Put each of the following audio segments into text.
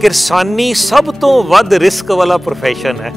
ਕਿਰਸਾਨੀ ਸਭ ਤੋਂ ਵੱਧ ਰਿਸਕ ਵਾਲਾ profession ਹੈ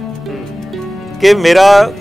ਕਿ ਮੇਰਾ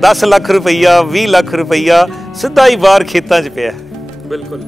10 ਲੱਖ ਰੁਪਈਆ 20 ਲੱਖ ਰੁਪਈਆ ਸਿੱਧਾ ਹੀ ਬਾਹਰ ਖੇਤਾਂ 'ਚ ਪਿਆ। ਬਿਲਕੁਲ।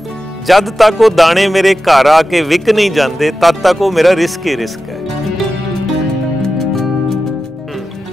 ਜਦ ਤੱਕ ਉਹ ਦਾਣੇ ਮੇਰੇ ਘਰ ਆ ਕੇ ਵਿਕ ਨਹੀਂ ਜਾਂਦੇ ਤਦ ਤੱਕ ਉਹ ਮੇਰਾ ਰਿਸਕ ਹੀ ਰਿਸਕ ਹੈ।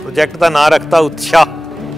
ਪ੍ਰੋਜੈਕਟ ਦਾ ਨਾਮ ਰੱਖਤਾ ਉਤਸ਼ਾਹ।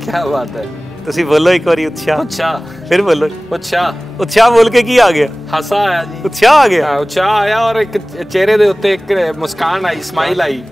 ਕੀ ਬਾਤ ਹੈ। ਤੁਸੀਂ ਬੋਲੋ ਇੱਕ ਵਾਰੀ ਉਤਸ਼ਾਹ। ਅੱਛਾ ਫਿਰ ਬੋਲੋ। ਅੱਛਾ ਉਤਸ਼ਾਹ ਬੋਲ ਕੇ ਕੀ ਆ ਗਿਆ? ਹਾਸਾ ਆਇਆ ਜੀ। ਉਤਸ਼ਾਹ ਆ ਗਿਆ? ਹਾਂ ਉਚਾ ਆਇਆ ਔਰ ਇੱਕ ਚਿਹਰੇ ਦੇ ਉੱਤੇ ਇੱਕ ਮੁਸਕਾਨ ਆਈ ਸਮਾਈਲ ਆਈ।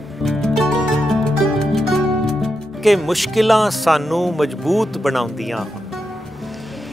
ਕਿ ਮੁਸ਼ਕਿਲਾਂ ਸਾਨੂੰ ਮਜ਼ਬੂਤ ਬਣਾਉਂਦੀਆਂ ਹਨ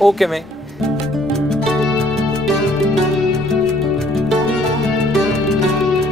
ਉਹ ਕਿਵੇਂ?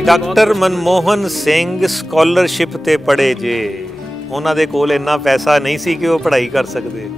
ਡਾਕਟਰ ਮਨਮੋਹਨ ਸਿੰਘ ਸਕਾਲਰਸ਼ਿਪ ਤੇ ਪੜੇ ਜੇ। ਉਹਨਾਂ ਦੇ ਕੋਲ ਇੰਨਾ ਪੈਸਾ ਨਹੀਂ ਸੀ ਕਿ ਉਹ ਪੜ੍ਹਾਈ ਕਰ ਸਕਦੇ।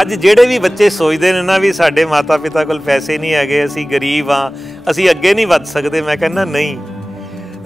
ਅੱਜ ਜਿਹੜੇ ਵੀ ਬੱਚੇ ਸੋਚਦੇ ਨੇ ਨਾ ਵੀ ਸਾਡੇ ਮਾਤਾ-ਪਿਤਾ ਕੋਲ ਪੈਸੇ ਨਹੀਂ ਹੈਗੇ, ਅਸੀਂ ਗਰੀਬ ਆ ਅਸੀਂ ਅੱਗੇ ਨਹੀਂ ਵੱਧ ਸਕਦੇ, ਮੈਂ ਕਹਿੰਦਾ ਨਹੀਂ।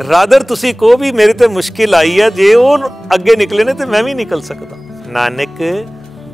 ਰਾਦਰ, ਤੁਸੀਂ ਕਹੋ ਵੀ ਮੇਰੇ ਤੇ ਮੁਸ਼ਕਿਲ ਆਈ ਆ, ਜੇ ਉਹ ਅੱਗੇ ਨਿਕਲੇ ਨੇ ਤੇ ਮੈਂ ਵੀ ਨਿਕਲ ਸਕਦਾ। ਨਾਨਕ,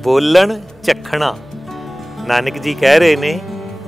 ਬੋਲਣ, ਚੱਖਣਾ। ਨਾਨਕ ਜੀ ਕਹਿ ਰਹੇ ਨੇ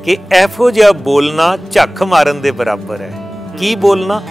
ਕਿ ਐਫੋ ਜਿਹਾ ਬੋਲਣਾ ਝੱਖ ਮਾਰਨ ਦੇ ਬਰਾਬਰ ਹੈ। ਕੀ ਬੋਲਣਾ?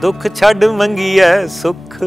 ਦੁੱਖ ਛੱਡ ਮੰਗੀਐ ਸੁੱਖ।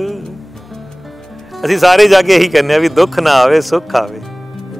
ਅਸੀਂ ਸਾਰੇ ਜਾ ਕੇ ਇਹੀ ਕਹਿੰਦੇ ਆ ਵੀ ਦੁੱਖ ਨਾ ਆਵੇ, ਸੁੱਖ ਆਵੇ।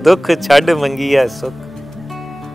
ਦੁੱਖ ਛੱਡ ਮੰਗੀਐ ਸੁੱਖ।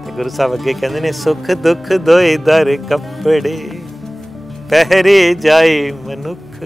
ਤੇ ਗੁਰੂ ਸਾਹਿਬ ਅੱਗੇ ਕਹਿੰਦੇ ਨੇ, ਸੁੱਖ ਦੁੱਖ ਦੋਏ ਦਰ ਕੱਪੜੇ, ਪਹਿਰੇ ਜਾਏ ਮਨੁੱਖ।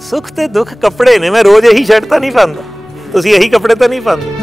ਸੁੱਖ ਤੇ ਦੁੱਖ ਕੱਪੜੇ ਨੇ, ਮੈਂ ਰੋਜ਼ ਇਹੀ ਸ਼ਰਟ ਤਾਂ ਨਹੀਂ ਪਾਉਂਦਾ। ਤੁਸੀਂ ਇਹੀ ਕੱਪੜੇ ਤਾਂ ਨਹੀਂ ਪਾਉਂਦੇ।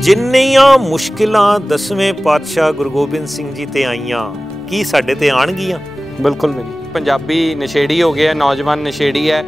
ਜਿੰਨੀਆਂ ਮੁਸ਼ਕਿਲਾਂ ਦਸਵੇਂ ਪਾਤਸ਼ਾਹ ਗੁਰੂ ਗੋਬਿੰਦ ਸਿੰਘ ਜੀ ਤੇ ਆਈਆਂ, ਕੀ ਸਾਡੇ ਤੇ ਆਣਗੀਆਂ ਬਿਲਕੁਲ ਨਹੀਂ। ਪੰਜਾਬੀ ਨਸ਼ੇੜੀ ਹੋ ਗਿਆ ਨੌਜਵਾਨ ਨਸ਼ੇੜੀ ਹੈ।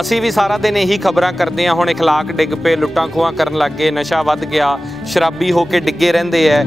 ਅਸੀਂ ਵੀ ਸਾਰਾ ਦਿਨ ਇਹੀ ਖਬਰਾਂ ਕਰਦੇ ਆ ਹੁਣ اخلاق ਡਿੱਗ ਪਏ ਲੁੱਟਾਂ ਖੋਹਾਂ ਕਰਨ ਲੱਗ ਗਏ ਨਸ਼ਾ ਵੱਧ ਗਿਆ ਸ਼ਰਾਬੀ ਹੋ ਕੇ ਡਿੱਗੇ ਰਹਿੰਦੇ ਐ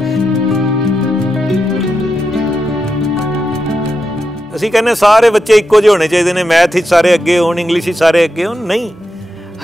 ਅਸੀਂ ਕਹਿੰਦੇ ਸਾਰੇ ਬੱਚੇ ਇੱਕੋ ਜਿਹੇ ਹੋਣੇ ਚਾਹੀਦੇ ਨੇ ਮੈਥ ਵਿੱਚ ਸਾਰੇ ਅੱਗੇ ਹੋਣ ਇੰਗਲਿਸ਼ ਵਿੱਚ ਸਾਰੇ ਅੱਗੇ ਹੋਣ ਨਹੀਂ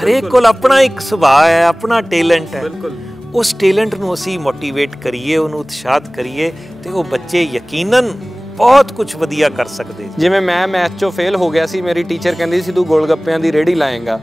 ਹਰੇਕ ਕੋਲ ਆਪਣਾ ਇੱਕ ਸੁਭਾਅ ਹੈ ਆਪਣਾ ਟੈਲੈਂਟ ਹੈ ਬਿਲਕੁਲ ਉਸ ਟੈਲੈਂਟ ਨੂੰ ਅਸੀਂ ਮੋਟੀਵੇਟ ਕਰੀਏ ਉਹਨੂੰ ਉਤਸ਼ਾਹਤ ਕਰੀਏ ਤੇ ਉਹ ਬੱਚੇ ਯਕੀਨਨ ਬਹੁਤ ਕੁਝ ਵਧੀਆ ਕਰ ਸਕਦੇ ਜਿਵੇਂ ਮੈਂ ਮੈਥ ਚੋਂ ਫੇਲ ਹੋ ਗਿਆ ਸੀ ਮੇਰੀ ਟੀਚਰ ਕਹਿੰਦੀ ਸੀ ਤੂੰ ਗੋਲਗੱਪਿਆਂ ਦੀ ਰੇੜੀ ਲਾਏਗਾ।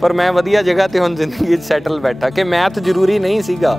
ਪਰ ਮੈਂ ਵਧੀਆ ਜਗ੍ਹਾ ਤੇ ਹੁਣ ਜ਼ਿੰਦਗੀ 'ਚ ਸੈਟਲ ਬੈਠਾ ਕਿ ਮੈਥ ਜ਼ਰੂਰੀ ਨਹੀਂ ਸੀਗਾ।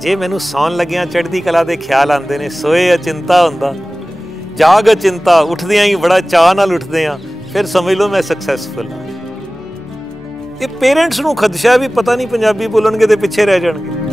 ਜੇ ਮੈਨੂੰ ਸੌਣ ਲੱਗਿਆਂ ਚੜ੍ਹਦੀ ਕਲਾ ਦੇ ਖਿਆਲ ਆਉਂਦੇ ਨੇ ਸੋਏ ਅਚਿੰਤਾ ਹੁੰਦਾ। ਜਾਗ ਅਚਿੰਤਾ ਉੱਠਦਿਆਂ ਹੀ ਬੜਾ ਚਾਹ ਨਾਲ ਉੱਠਦੇ ਆ ਫਿਰ ਸਮਝ ਲਓ ਮੈਂ ਸਕਸੈਸਫੁਲ ਹਾਂ ਇਹ ਪੇਰੈਂਟਸ ਨੂੰ ਖਦਸ਼ਾ ਵੀ ਪਤਾ ਨਹੀਂ ਪੰਜਾਬੀ ਬੋਲਣਗੇ ਤੇ ਪਿੱਛੇ ਰਹਿ ਜਾਣਗੇ।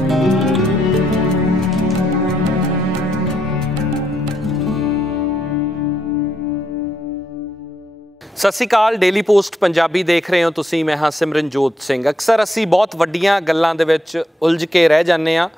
ਸਤਿ ਸ਼੍ਰੀ ਅਕਾਲ ਡੇਲੀ ਪੋਸਟ ਪੰਜਾਬੀ ਦੇਖ ਰਹੇ ਹੋ ਤੁਸੀਂ, ਮੈਂ ਹਾਂ ਸਿਮਰਨਜੋਤ ਸਿੰਘ। ਅਕਸਰ ਅਸੀਂ ਬਹੁਤ ਵੱਡੀਆਂ ਗੱਲਾਂ ਦੇ ਵਿੱਚ ਉਲਝ ਕੇ ਰਹਿ ਜਾਂਦੇ ਆ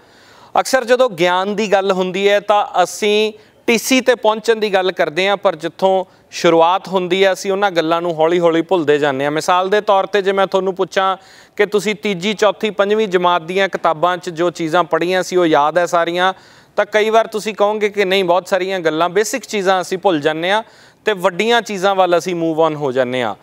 ਅਕਸਰ ਜਦੋਂ ਗਿਆਨ ਦੀ ਗੱਲ ਹੁੰਦੀ ਹੈ ਤਾਂ ਅਸੀਂ ਟੀਸੀ ਤੇ ਪਹੁੰਚਣ ਦੀ ਗੱਲ ਕਰਦੇ ਆ ਪਰ ਜਿੱਥੋਂ ਸ਼ੁਰੂਆਤ ਹੁੰਦੀ ਹੈ, ਅਸੀਂ ਉਹਨਾਂ ਗੱਲਾਂ ਨੂੰ ਹੌਲੀ-ਹੌਲੀ ਭੁੱਲਦੇ ਜਾਂਦੇ ਆ ਮਿਸਾਲ ਦੇ ਤੌਰ ਤੇ ਜੇ ਮੈਂ ਤੁਹਾਨੂੰ ਪੁੱਛਾਂ ਕਿ ਤੁਸੀਂ ਤੀਜੀ, ਚੌਥੀ, ਪੰਜਵੀਂ ਜਮਾਤ ਦੀਆਂ ਕਿਤਾਬਾਂ 'ਚ ਜੋ ਚੀਜ਼ਾਂ ਪੜ੍ਹੀਆਂ ਸੀ, ਉਹ ਯਾਦ ਹੈ ਸਾਰੀਆਂ, ਤਾਂ ਕਈ ਵਾਰ ਤੁਸੀਂ ਕਹੋਗੇ ਕਿ ਨਹੀਂ, ਬਹੁਤ ਸਾਰੀਆਂ ਗੱਲਾਂ ਬੇਸਿਕ ਚੀਜ਼ਾਂ ਅਸੀਂ ਭੁੱਲ ਜਾਂਦੇ ਆ ਤੇ ਵੱਡੀਆਂ ਚੀਜ਼ਾਂ ਵੱਲ ਅਸੀਂ ਮੂਵ ਔਨ ਹੋ ਜਾਂਦੇ ਆ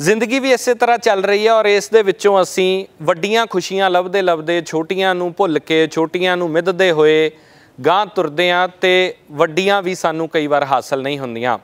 ਜ਼ਿੰਦਗੀ ਵੀ ਇਸੇ ਤਰ੍ਹਾਂ ਚੱਲ ਰਹੀ ਹੈ ਔਰ ਇਸ ਦੇ ਵਿੱਚੋਂ ਅਸੀਂ ਵੱਡੀਆਂ ਖੁਸ਼ੀਆਂ ਲੱਭਦੇ ਲੱਭਦੇ, ਛੋਟੀਆਂ ਨੂੰ ਭੁੱਲ ਕੇ, ਛੋਟੀਆਂ ਨੂੰ ਮਿੱਧਦੇ ਹੋਏ ਗਾਂ ਤੁਰਦੇ ਆ ਤੇ ਵੱਡੀਆਂ ਵੀ ਸਾਨੂੰ ਕਈ ਵਾਰ ਹਾਸਲ ਨਹੀਂ ਹੁੰਦੀਆਂ।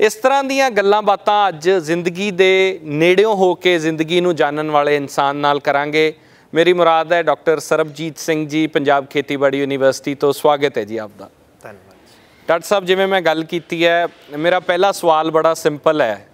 ਇਸ ਤਰ੍ਹਾਂ ਦੀਆਂ ਗੱਲਾਂ ਬਾਤਾਂ ਅੱਜ ਜ਼ਿੰਦਗੀ ਦੇ ਨੇੜਿਓਂ ਹੋ ਕੇ ਜ਼ਿੰਦਗੀ ਨੂੰ ਜਾਣਨ ਵਾਲੇ ਇਨਸਾਨ ਨਾਲ ਕਰਾਂਗੇ। ਮੇਰੀ ਮੁਰਾਦ ਹੈ ਡਾਕਟਰ ਸਰਬਜੀਤ ਸਿੰਘ ਜੀ, ਪੰਜਾਬ ਖੇਤੀਬਾੜੀ ਯੂਨੀਵਰਸਿਟੀ ਤੋਂ। ਸਵਾਗਤ ਹੈ ਜੀ ਆਪ ਦਾ। ਡਾਕਟਰ ਸਾਹਿਬ ਜਿਵੇਂ ਮੈਂ ਗੱਲ ਕੀਤੀ ਹੈ ਮੇਰਾ ਪਹਿਲਾ ਸਵਾਲ ਬੜਾ ਸਿੰਪਲ ਹੈ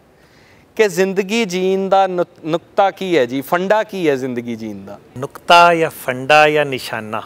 ਕਿ ਜ਼ਿੰਦਗੀ ਜੀਣ ਦਾ ਨੁਕ- ਨੁਕਤਾ ਕੀ ਹੈ ਜੀ? ਫੰਡਾ ਕੀ ਹੈ ਜ਼ਿੰਦਗੀ ਜੀਣ ਦਾ? ਨੁਕਤਾ ਜਾਂ ਫੰਡਾ ਜਾਂ ਨਿਸ਼ਾਨਾ?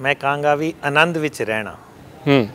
ਮੈਂ ਕਹਾਂਗਾ ਵੀ ਆਨੰਦ ਵਿੱਚ ਰਹਿਣਾ। ਹੂੰ।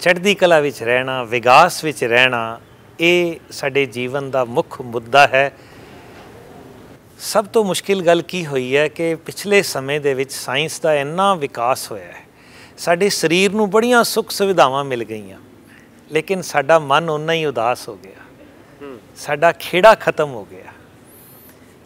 ਚੜ੍ਹਦੀ ਕਲਾ ਵਿੱਚ ਰਹਿਣਾ ਵਿਕਾਸ ਵਿੱਚ ਰਹਿਣਾ ਇਹ ਸਾਡੇ ਜੀਵਨ ਦਾ ਮੁੱਖ ਮੁੱਦਾ ਹੈ। ਸਭ ਤੋਂ ਮੁਸ਼ਕਿਲ ਗੱਲ ਕੀ ਹੋਈ ਹੈ ਕਿ ਪਿਛਲੇ ਸਮੇਂ ਦੇ ਵਿੱਚ ਸਾਇੰਸ ਦਾ ਇੰਨਾ ਵਿਕਾਸ ਹੋਇਆ ਹੈ। ਸਾਡੇ ਸਰੀਰ ਨੂੰ ਬੜੀਆਂ ਸੁੱਖ ਸੁਵਿਧਾਵਾਂ ਮਿਲ ਗਈਆਂ। ਲੇਕਿਨ ਸਾਡਾ ਮਨ ਓਨਾ ਹੀ ਉਦਾਸ ਹੋ ਗਿਆ। ਸਾਡਾ ਖੇੜਾ ਖਤਮ ਹੋ ਗਿਆ।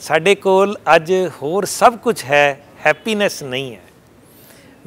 ਸਾਡੇ ਕੋਲ ਅੱਜ ਹੋਰ ਸਭ ਕੁਝ ਹੈ ਹੈਪੀਨੈਸ ਨਹੀਂ ਹੈ।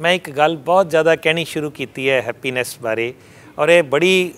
ਮੈਂ ਇੱਕ ਗੱਲ ਬਹੁਤ ਜ਼ਿਆਦਾ ਕਹਿਣੀ ਸ਼ੁਰੂ ਕੀਤੀ ਹੈ ਹੈਪੀਨੈਸ ਬਾਰੇ ਔਰ ਇਹ ਬੜੀ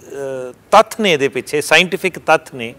ਤੱਥ ਨੇ ਇਹਦੇ ਪਿੱਛੇ ਸਾਇੰਟਿਫਿਕ ਤੱਥ ਨੇ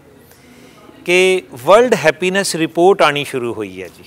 ਕਿ ਵਰਲਡ ਹੈਪੀਨੈਸ ਰਿਪੋਰਟ ਆਣੀ ਸ਼ੁਰੂ ਹੋਈ ਹੈ ਜੀ।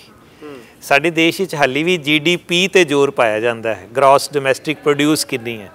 ਸਾਡੇ ਦੇਸ਼ ਵਿੱਚ ਹਾਲੀ ਵੀ ਜੀਡੀਪੀ ਤੇ ਜ਼ੋਰ ਪਾਇਆ ਜਾਂਦਾ ਹੈ। ਗ੍ਰੋਸ ਡੋਮੈਸਟਿਕ ਪ੍ਰੋਡਿਊਸ ਕਿੰਨੀ ਹੈ?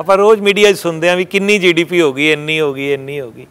ਆਪਾਂ ਰੋਜ਼ ਮੀਡੀਆ 'ਚ ਸੁਣਦੇ ਹਾਂ ਵੀ ਕਿੰਨੀ ਜੀਡੀਪੀ ਹੋ ਗਈ ਇੰਨੀ ਹੋ ਗਈ ਇੰਨੀ ਹੋ ਗਈ।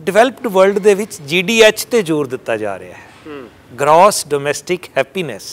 ਡਿਵੈਲਪਡ ਵਰਲਡ ਦੇ ਵਿੱਚ ਜੀਡੀਐਚ ਤੇ ਜ਼ੋਰ ਦਿੱਤਾ ਜਾ ਰਿਹਾ ਹੈ। ਗ੍ਰੋਸ ਡੋਮੈਸਟਿਕ ਹੈਪੀਨੈਸ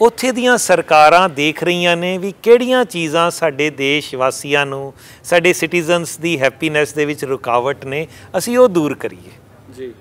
ਉੱਥੇ ਦੀਆਂ ਸਰਕਾਰਾਂ ਦੇਖ ਰਹੀਆਂ ਨੇ ਵੀ ਕਿਹੜੀਆਂ ਚੀਜ਼ਾਂ ਸਾਡੇ ਦੇਸ਼ ਵਾਸੀਆਂ ਨੂੰ ਸਾਡੇ ਸਿਟੀਜ਼ਨਸ ਦੀ ਹੈਪੀਨੈਸ ਦੇ ਵਿੱਚ ਰੁਕਾਵਟ ਨੇ ਅਸੀਂ ਉਹ ਦੂਰ ਕਰੀਏ। ਜੀ।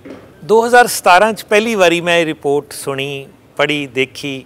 2017 ਚ ਪਹਿਲੀ ਵਾਰੀ ਮੈਂ ਇਹ ਰਿਪੋਰਟ ਸੁਣੀ ਪੜ੍ਹੀ ਦੇਖੀ।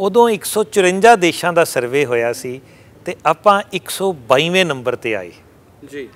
ਉਦੋਂ 154 ਦੇਸ਼ਾਂ ਦਾ ਸਰਵੇ ਹੋਇਆ ਸੀ ਤੇ ਆਪਾਂ 122ਵੇਂ ਨੰਬਰ ਤੇ ਆਏ। ਜੀ।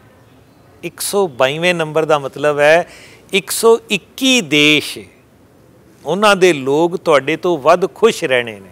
122ਵੇਂ ਨੰਬਰ ਦਾ ਮਤਲਬ ਹੈ 121 ਦੇਸ਼ ਉਹਨਾਂ ਦੇ ਲੋਕ ਤੁਹਾਡੇ ਤੋਂ ਵੱਧ ਖੁਸ਼ ਰਹਿਣੇ ਨੇ।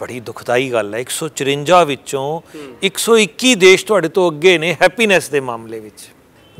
ਬੜੀ ਦੁਖਦਾਈ ਗੱਲ ਹੈ। 154 ਵਿੱਚੋਂ 121 ਦੇਸ਼ ਤੁਹਾਡੇ ਤੋਂ ਅੱਗੇ ਨੇ ਹੈਪੀਨੈਸ ਦੇ ਮਾਮਲੇ ਵਿੱਚ।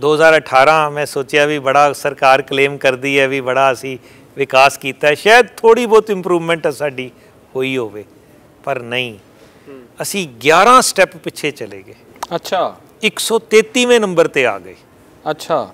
2018 ਮੈਂ ਸੋਚਿਆ ਵੀ ਬੜਾ ਸਰਕਾਰ ਕਲੇਮ ਕਰਦੀ ਹੈ ਵੀ ਬੜਾ ਅਸੀਂ ਵਿਕਾਸ ਕੀਤਾ ਸ਼ਾਇਦ ਥੋੜੀ ਬਹੁਤ ਇੰਪਰੂਵਮੈਂਟ ਸਾਡੀ ਹੋਈ ਹੋਵੇ ਪਰ ਨਹੀਂ। ਅਸੀਂ 11 ਸਟੈਪ ਪਿੱਛੇ ਚਲੇ ਗਏ। ਅੱਛਾ। 133ਵੇਂ ਨੰਬਰ ਤੇ ਆ ਗਏ। ਅੱਛਾ।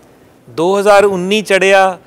2019 ਚੜਿਆ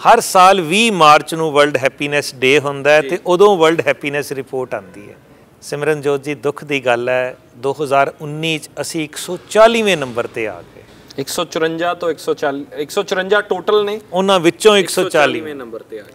ਹਰ ਸਾਲ 20 ਮਾਰਚ ਨੂੰ ਵਰਲਡ ਹੈਪੀਨੈਸ ਡੇ ਹੁੰਦਾ ਹੈ ਤੇ ਉਦੋਂ ਵਰਲਡ ਹੈਪੀਨੈਸ ਰਿਪੋਰਟ ਆਉਂਦੀ ਹੈ। ਸਿਮਰਨਜੋਤ ਜੀ ਦੁੱਖ ਦੀ ਗੱਲ ਹੈ 2019 ਚ ਅਸੀਂ 140ਵੇਂ ਨੰਬਰ ਤੇ ਆ ਗਏ। 154 ਤੋਂ 140 154 ਟੋਟਲ ਨੇ। ਉਹਨਾਂ ਵਿੱਚੋਂ 140 ਨੰਬਰ ਤੇ ਆ ਗਏ।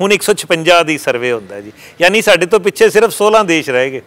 ਹੁਣ 156 ਦੀ ਸਰਵੇ ਹੁੰਦਾ ਜੀ। ਯਾਨੀ ਸਾਡੇ ਤੋਂ ਪਿੱਛੇ ਸਿਰਫ 16 ਦੇਸ਼ ਰਹਿ ਗਏ।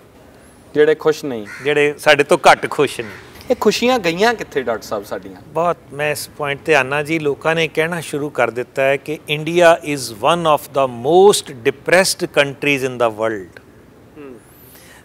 ਜਿਹੜੇ ਖੁਸ਼ ਨਹੀਂ। ਜਿਹੜੇ ਸਾਡੇ ਤੋਂ ਘੱਟ ਖੁਸ਼ ਨੇ। ਇਹ ਖੁਸ਼ੀਆਂ ਗਈਆਂ ਕਿੱਥੇ ਡਾਕਟਰ ਸਾਹਿਬ ਸਾਡੀਆਂ? ਬਹੁਤ ਮੈਂ ਇਸ ਪੁਆਇੰਟ ਤੇ ਆਨਾ ਜੀ। ਲੋਕਾਂ ਨੇ ਕਹਿਣਾ ਸ਼ੁਰੂ ਕਰ ਦਿੱਤਾ ਹੈ ਕਿ India is one of the most depressed countries in the world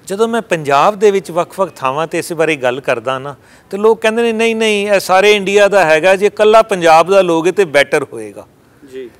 ਜਦੋਂ ਮੈਂ ਪੰਜਾਬ ਦੇ ਵਿੱਚ ਵੱਖ-ਵੱਖ ਥਾਵਾਂ ਤੇ ਇਸ ਬਾਰੇ ਗੱਲ ਕਰਦਾ ਨਾ ਤੇ ਲੋਕ ਕਹਿੰਦੇ ਨੇ ਨਹੀਂ ਨਹੀਂ ਇਹ ਸਾਰੇ ਇੰਡੀਆ ਦਾ ਹੈਗਾ ਜੇ ਇਕੱਲਾ ਪੰਜਾਬ ਦਾ ਲੋਗੇ ਤੇ ਬੈਟਰ ਹੋਏਗਾ। ਜੀ।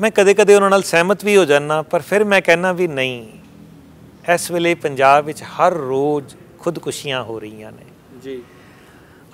ਮੈਂ ਕਦੇ-ਕਦੇ ਉਹਨਾਂ ਨਾਲ ਸਹਿਮਤ ਵੀ ਹੋ ਜਾਂਦਾ ਪਰ ਫਿਰ ਮੈਂ ਕਹਿੰਦਾ ਵੀ ਨਹੀਂ ਇਸ ਵੇਲੇ ਪੰਜਾਬ ਵਿੱਚ ਹਰ ਰੋਜ਼ ਖੁਦਕੁਸ਼ੀਆਂ ਹੋ ਰਹੀਆਂ ਨੇ। ਜੀ।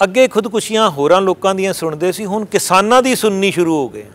ਅੱਗੇ ਖੁਦਕੁਸ਼ੀਆਂ ਹੋਰਾਂ ਲੋਕਾਂ ਦੀਆਂ ਸੁਣਦੇ ਸੀ ਹੁਣ ਕਿਸਾਨਾਂ ਦੀ ਸੁਣਨੀ ਸ਼ੁਰੂ ਹੋ ਗਏ।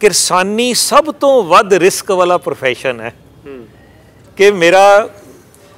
ਕਿਸਾਨੀ ਸਭ ਤੋਂ ਵੱਧ ਰਿਸਕ ਵਾਲਾ profession ਹੂੰ। ਕਿ ਮੇਰਾ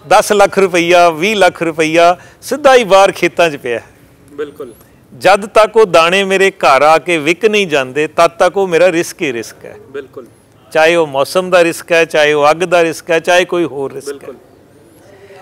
10 ਲੱਖ ਰੁਪਈਆ 20 ਲੱਖ ਰੁਪਈਆ ਸਿੱਧਾ ਹੀ ਬਾਹਰ ਖੇਤਾਂ 'ਚ ਪਿਆ। ਹੈ। ਬਿਲਕੁਲ। ਜਦ ਤੱਕ ਉਹ ਦਾਣੇ ਮੇਰੇ ਘਰ ਆ ਕੇ ਵਿਕ ਨਹੀਂ ਜਾਂਦੇ ਤਦ ਤੱਕ ਉਹ ਮੇਰਾ ਰਿਸਕ ਹੀ ਰਿਸਕ ਹੈ। ਬਿਲਕੁਲ। ਚਾਹੇ ਉਹ ਮੌਸਮ ਦਾ ਰਿਸਕ ਹੈ ਚਾਹੇ ਉਹ ਅੱਗ ਦਾ ਰਿਸਕ ਹੈ ਚਾਹੇ ਕੋਈ ਹੋਰ ਰਿਸਕ ਹੈ। ਬਿਲਕੁਲ।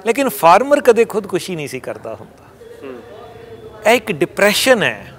ਲੇਕਿਨ ਫਾਰਮਰ ਕਦੇ ਖੁਦਕੁਸ਼ੀ ਨਹੀਂ ਸੀ ਕਰਦਾ ਹੁੰਦਾ। ਇਹ ਇੱਕ ਡਿਪਰੈਸ਼ਨ ਹੈ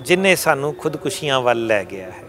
ਜਿਨੇ ਸਾਨੂੰ ਖੁਦਕੁਸ਼ੀਆਂ ਵੱਲ ਲੈ ਗਿਆ ਹੈ।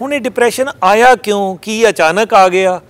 ਹੁਣ ਇਹ ਡਿਪਰੈਸ਼ਨ ਆਇਆ ਕਿਉਂ? ਕੀ ਅਚਾਨਕ ਆ ਗਿਆ?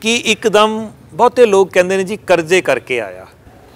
ਕਿ ਇੱਕਦਮ ਬਹੁਤੇ ਲੋਕ ਕਹਿੰਦੇ ਨੇ ਜੀ ਕਰਜ਼ੇ ਕਰਕੇ ਆਇਆ।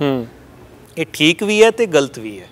ਹੂੰ। ਇਹ ਠੀਕ ਵੀ ਹੈ ਤੇ ਗਲਤ ਵੀ ਹੈ।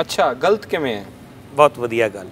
ਅੱਛਾ ਗਲਤ ਕਿਵੇਂ ਹੈ? ਬਹੁਤ ਵਧੀਆ ਗੱਲ।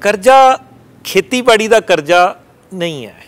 ਕਰਜ਼ਾ ਖੇਤੀਬਾੜੀ ਦਾ ਕਰਜ਼ਾ ਨਹੀਂ ਹੈ।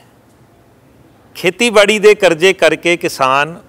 ਖੇਤੀਬਾੜੀ ਦੇ ਕਰਜ਼ੇ ਕਰਕੇ ਕਿਸਾਨ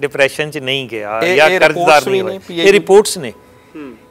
ਡਿਪਰੈਸ਼ਨ 'ਚ ਨਹੀਂ ਗਿਆ ਜਾਂ ਕਰਜ਼ਦਾਰ ਨਹੀਂ ਹੋਇਆ ਇਹ ਰਿਪੋਰਟਸ ਨੇ।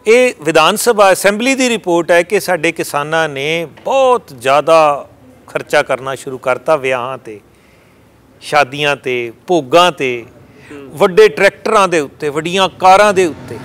ਇਹ ਵਿਧਾਨ ਸਭਾ ਅਸੈਂਬਲੀ ਦੀ ਰਿਪੋਰਟ ਹੈ ਕਿ ਸਾਡੇ ਕਿਸਾਨਾਂ ਨੇ ਬਹੁਤ ਜ਼ਿਆਦਾ ਖਰਚਾ ਕਰਨਾ ਸ਼ੁਰੂ ਕਰਤਾ ਵਿਆਹਾਂ ਤੇ। ਸ਼ਾਦੀਆਂ ਤੇ ਭੋਗਾਂ ਤੇ ਵੱਡੇ ਟਰੈਕਟਰਾਂ ਦੇ ਉੱਤੇ ਵੱਡੀਆਂ ਕਾਰਾਂ ਦੇ ਉੱਤੇ।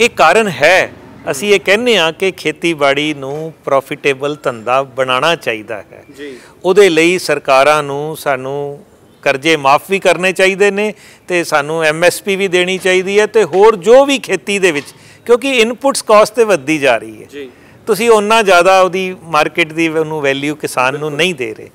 ਇਹ ਕਾਰਨ ਹੈ। ਅਸੀਂ ਇਹ ਕਹਿੰਦੇ ਆ ਕਿ ਖੇਤੀਬਾੜੀ ਨੂੰ ਪ੍ਰੋਫਿਟੇਬਲ ਧੰਦਾ ਬਣਾਉਣਾ ਚਾਹੀਦਾ ਹੈ। ਜੀ। ਉਹਦੇ ਲਈ ਸਰਕਾਰਾਂ ਨੂੰ ਸਾਨੂੰ ਕਰਜ਼ੇ ਮਾਫ ਵੀ ਕਰਨੇ ਚਾਹੀਦੇ ਨੇ ਤੇ ਸਾਨੂੰ ਐਮਐਸਪੀ ਵੀ ਦੇਣੀ ਚਾਹੀਦੀ ਹੈ ਤੇ ਹੋਰ ਜੋ ਵੀ ਖੇਤੀ ਦੇ ਵਿੱਚ ਕਿਉਂਕਿ ਇਨਪੁਟਸ ਕਾਸਟ ਤੇ ਵੱਧਦੀ ਜਾ ਰਹੀ ਹੈ। ਜੀ। ਤੁਸੀਂ ਓਨਾ ਜ਼ਿਆਦਾ ਉਹਦੀ ਮਾਰਕੀਟ ਦੀ ਉਹਨੂੰ ਵੈਲਿਊ ਕਿਸਾਨ ਨੂੰ ਨਹੀਂ ਦੇ ਰਹੇ।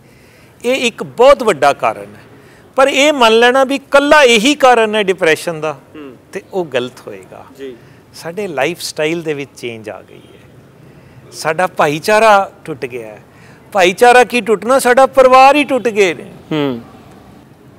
ਇਹ ਇੱਕ ਬਹੁਤ ਵੱਡਾ ਕਾਰਨ ਹੈ। ਪਰ ਇਹ ਮੰਨ ਲੈਣਾ ਵੀ ਕੱਲਾ ਇਹੀ ਕਾਰਨ ਹੈ ਡਿਪਰੈਸ਼ਨ ਦਾ ਤੇ ਉਹ ਗਲਤ ਹੋਏਗਾ। ਜੀ। ਸਾਡੇ ਲਾਈਫ ਸਟਾਈਲ ਦੇ ਵਿੱਚ ਚੇਂਜ ਆ ਗਈ ਹੈ। ਸਾਡਾ ਭਾਈਚਾਰਾ ਟੁੱਟ ਗਿਆ ਹੈ। ਭਾਈਚਾਰਾ ਕੀ ਟੁੱਟਣਾ? ਸਾਡਾ ਪਰਿਵਾਰ ਹੀ ਟੁੱਟ ਗਏ ਨੇ। ਹੂੰ।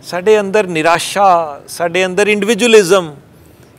ਸਾਡੇ ਅੰਦਰ ਨਿਰਾਸ਼ਾ ਸਾਡੇ ਅੰਦਰ ਇੰਡੀਵਿਜੂਅਲਿਜ਼ਮ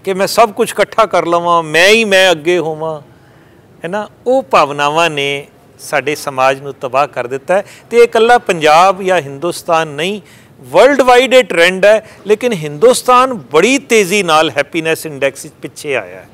ਕਿ ਮੈਂ ਸਭ ਕੁਝ ਇਕੱਠਾ ਕਰ ਲਵਾਂ ਮੈਂ ਹੀ ਮੈਂ ਅੱਗੇ ਹੋਵਾਂ ਹੈ ਨਾ? ਉਹ ਭਾਵਨਾਵਾਂ ਨੇ ਸਾਡੇ ਸਮਾਜ ਨੂੰ ਤਬਾਹ ਕਰ ਦਿੱਤਾ ਹੈ। ਤੇ ਇਹ ਇਕੱਲਾ ਪੰਜਾਬ ਜਾਂ ਹਿੰਦੁਸਤਾਨ ਨਹੀਂ ਵਰਲਡ ਵਾਈਡ ਇਹ ਟ੍ਰੈਂਡ ਹੈ। ਲੇਕਿਨ ਹਿੰਦੁਸਤਾਨ ਬੜੀ ਤੇਜ਼ੀ ਨਾਲ ਹੈਪੀਨੈਸ ਇੰਡੈਕਸ ਵਿੱਚ ਪਿੱਛੇ ਆਇਆ ਹੈ।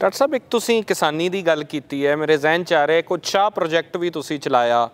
ਡਾਕਟਰ ਸਾਹਿਬ ਇੱਕ ਤੁਸੀਂ ਕਿਸਾਨੀ ਦੀ ਗੱਲ ਕੀਤੀ ਹੈ। ਮੇਰੇ ਜ਼ਿਹਨ 'ਚ ਆ ਰਿਹਾ ਕੁਝ ਚਾਹ ਪ੍ਰੋਜੈਕਟ ਵੀ ਤੁਸੀਂ ਚਲਾਇਆ।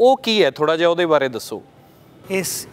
ਉਹ ਕੀ ਹੈ? ਥੋੜਾ ਜਿਹਾ ਉਹਦੇ ਬਾਰੇ ਦੱਸੋ। ਇਸ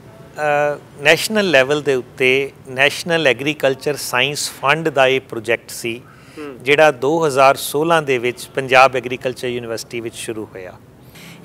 ਨੈਸ਼ਨਲ ਲੈਵਲ ਦੇ ਉੱਤੇ ਨੈਸ਼ਨਲ ਐਗਰੀਕਲਚਰ ਸਾਇੰਸ ਫੰਡ ਦਾ ਇਹ ਪ੍ਰੋਜੈਕਟ ਸੀ। ਜਿਹੜਾ 2016 ਦੇ ਵਿੱਚ ਪੰਜਾਬ ਐਗਰੀਕਲਚਰ ਯੂਨੀਵਰਸਿਟੀ ਵਿੱਚ ਸ਼ੁਰੂ ਹੋਇਆ।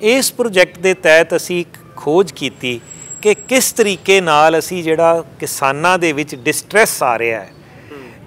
ਇਸ ਪ੍ਰੋਜੈਕਟ ਦੇ ਤਹਿਤ ਅਸੀਂ ਇੱਕ ਖੋਜ ਕੀਤੀ ਕਿ ਕਿਸ ਤਰੀਕੇ ਨਾਲ ਅਸੀਂ ਜਿਹੜਾ ਕਿਸਾਨਾਂ ਦੇ ਵਿੱਚ ਡਿਸਟ੍ਰੈਸ ਆ ਰਿਹਾ ਹੈ,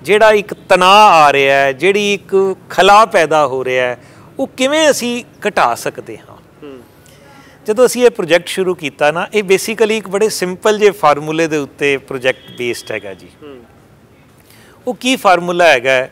ਜਿਹੜਾ ਇੱਕ ਤਣਾਅ ਆ ਰਿਹਾ ਹੈ, ਜਿਹੜੀ ਇੱਕ ਖਲਾ ਪੈਦਾ ਹੋ ਰਿਹਾ ਹੈ, ਉਹ ਕਿਵੇਂ ਅਸੀਂ ਘਟਾ ਸਕਦੇ ਹਾਂ। ਜਦੋਂ ਅਸੀਂ ਇਹ ਪ੍ਰੋਜੈਕਟ ਸ਼ੁਰੂ ਕੀਤਾ ਨਾ, ਇਹ ਬੇਸਿਕਲੀ ਇੱਕ ਬੜੇ ਸਿੰਪਲ ਜੇ ਫਾਰਮੂਲੇ ਦੇ ਉੱਤੇ ਪ੍ਰੋਜੈਕਟ ਬੇਸਡ ਹੈਗਾ ਜੀ। ਉਹ ਕੀ ਫਾਰਮੂਲਾ ਹੈਗਾ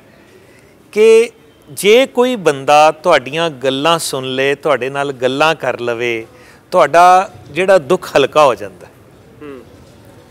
ਕਿ ਜੇ ਕੋਈ ਬੰਦਾ ਤੁਹਾਡੀਆਂ ਗੱਲਾਂ ਸੁਣ ਲੇ ਤੁਹਾਡੇ ਨਾਲ ਗੱਲਾਂ ਕਰ ਲਵੇ ਤੁਹਾਡਾ ਜਿਹੜਾ ਦੁੱਖ ਹਲਕਾ ਹੋ ਜਾਂਦਾ।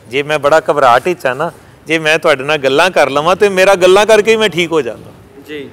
ਜੇ ਮੈਂ ਬੜਾ ਘਬਰਾਹਟ ਵਿੱਚ ਆ ਨਾ ਜੇ ਮੈਂ ਤੁਹਾਡੇ ਨਾਲ ਗੱਲਾਂ ਕਰ ਲਵਾਂ ਤੇ ਮੇਰਾ ਗੱਲਾਂ ਕਰਕੇ ਹੀ ਮੈਂ ਠੀਕ ਹੋ ਜਾਂਦਾ। ਜੀ।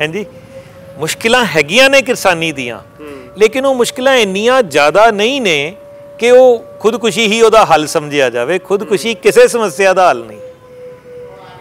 ਹਾਂਜੀ? ਮੁਸ਼ਕਿਲਾਂ ਹੈਗੀਆਂ ਨੇ ਕਿਰਸਾਨੀ ਦੀਆਂ ਲੇਕਿਨ ਉਹ ਮੁਸ਼ਕਿਲਾਂ ਇੰਨੀਆਂ ਜ਼ਿਆਦਾ ਨਹੀਂ ਨੇ ਕਿ ਉਹ ਖੁਦਕੁਸ਼ੀ ਹੀ ਉਹਦਾ ਹੱਲ ਸਮਝਿਆ ਜਾਵੇ ਖੁਦਕੁਸ਼ੀ ਕਿਸੇ ਸਮੱਸਿਆ ਦਾ ਹੱਲ ਨਹੀਂ।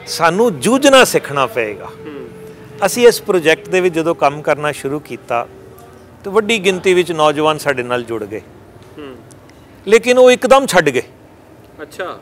ਸਾਨੂੰ ਜੂਝਣਾ ਸਿੱਖਣਾ ਪਏਗਾ। ਅਸੀਂ ਇਸ ਪ੍ਰੋਜੈਕਟ ਦੇ ਵਿੱਚ ਜਦੋਂ ਕੰਮ ਕਰਨਾ ਸ਼ੁਰੂ ਕੀਤਾ ਤਾਂ ਵੱਡੀ ਗਿਣਤੀ ਵਿੱਚ ਨੌਜਵਾਨ ਸਾਡੇ ਨਾਲ ਜੁੜ ਗਏ। ਲੇਕਿਨ ਉਹ ਇੱਕਦਮ ਛੱਡ ਗਏ। ਅੱਛਾ।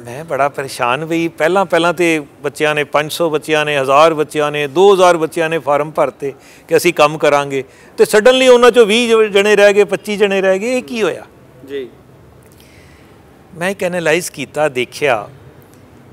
ਮੈਂ ਬੜਾ ਪਰੇਸ਼ਾਨ ਵੀ ਪਹਿਲਾਂ ਪਹਿਲਾਂ ਤੇ ਬੱਚਿਆਂ ਨੇ 500 ਬੱਚਿਆਂ ਨੇ 1000 ਬੱਚਿਆਂ ਨੇ 2000 ਬੱਚਿਆਂ ਨੇ ਫਾਰਮ ਭਰਤੇ ਕਿ ਅਸੀਂ ਕੰਮ ਕਰਾਂਗੇ। ਤੇ ਸਡਨਲੀ ਉਹਨਾਂ ਚੋਂ 20 ਜਣੇ ਰਹਿ ਗਏ 25 ਜਣੇ ਰਹਿ ਗਏ ਇਹ ਕੀ ਹੋਇਆ? ਜੀ। ਮੈਂ ਇੱਕ ਐਨਾਲਾਈਜ਼ ਕੀਤਾ ਦੇਖਿਆ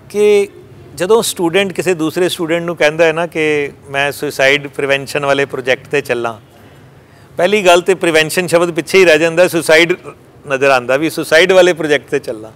ਕਿ ਜਦੋਂ ਸਟੂਡੈਂਟ ਕਿਸੇ ਦੂਸਰੇ ਸਟੂਡੈਂਟ ਨੂੰ ਕਹਿੰਦਾ ਹੈ ਨਾ ਕਿ ਮੈਂ ਸੁਸਾਈਡ ਪ੍ਰੀਵੈਂਸ਼ਨ ਵਾਲੇ ਪ੍ਰੋਜੈਕਟ ਤੇ ਚੱਲਾਂ ਪਹਿਲੀ ਗੱਲ ਤੇ ਪ੍ਰੀਵੈਂਸ਼ਨ ਸ਼ਬਦ ਪਿੱਛੇ ਹੀ ਰਹਿ ਜਾਂਦਾ ਸੁਸਾਈਡ ਨਜ਼ਰ ਆਂਦਾ ਵੀ ਸੁਸਾਈਡ ਵਾਲੇ ਪ੍ਰੋਜੈਕਟ ਤੇ ਚੱਲਾਂ।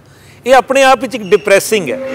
ਇਹ ਆਪਣੇ ਆਪ ਵਿੱਚ ਇੱਕ ਡਿਪਰੈਸਿੰਗ ਹੈ।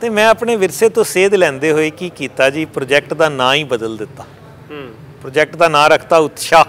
ਤੇ ਮੈਂ ਆਪਣੇ ਵਿਰਸੇ ਤੋਂ ਸੇਧ ਲੈਂਦੇ ਹੋਏ ਕੀ ਕੀਤਾ ਜੀ? ਪ੍ਰੋਜੈਕਟ ਦਾ ਨਾਂ ਹੀ ਬਦਲ ਦਿੱਤਾ। ਹੂੰ। ਪ੍ਰੋਜੈਕਟ ਦਾ ਨਾਂ ਰੱਖਤਾ ਉਤਸ਼ਾਹ।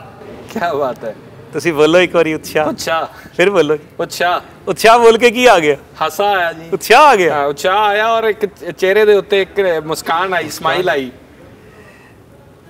ਕੀ ਬਾਤ ਹੈ। ਤੁਸੀਂ ਬੋਲੋ ਇੱਕ ਵਾਰੀ ਉਤਸ਼ਾਹ। ਅੱਛਾ ਫਿਰ ਬੋਲੋ। ਅੱਛਾ ਉਤਸ਼ਾਹ ਬੋਲ ਕੇ ਕੀ ਆ ਗਿਆ? ਹਸਾ ਆਇਆ ਜੀ। ਉਤਸ਼ਾਹ ਆ ਗਿਆ? ਹਾਂ, ਉਤਸ਼ਾਹ ਆਇਆ ਔਰ ਇੱਕ ਚਿਹਰੇ ਦੇ ਉੱਤੇ ਇੱਕ ਮੁਸਕਾਨ ਆਈ ਸਮਾਈਲ ਆਈ।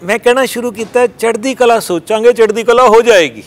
ਮੈਂ ਕਹਿਣਾ ਸ਼ੁਰੂ ਕੀਤਾ ਚੜ੍ਹਦੀ ਕਲਾ ਸੋਚਾਂਗੇ ਚੜ੍ਹਦੀ ਕਲਾ ਹੋ ਜਾਏਗੀ।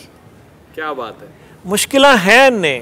ਕੀ ਬਾਤ ਹੈ। ਮੁਸ਼ਕਿਲਾਂ ਹੈ ਨੇ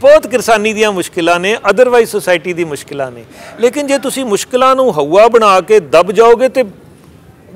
ਬਹੁਤ ਕਿਰਸਾਨੀ ਦੀਆਂ ਮੁਸ਼ਕਿਲਾਂ ਨੇ ਅਦਰਵਾਈਜ਼ ਸੋਸਾਇਟੀ ਦੀ ਮੁਸ਼ਕਿਲਾਂ ਨੇ। ਲੇਕਿਨ ਜੇ ਤੁਸੀਂ ਮੁਸ਼ਕਿਲਾਂ ਨੂੰ ਹਵਾ ਬਣਾ ਕੇ ਦਬ ਜਾਓਗੇ ਤੇ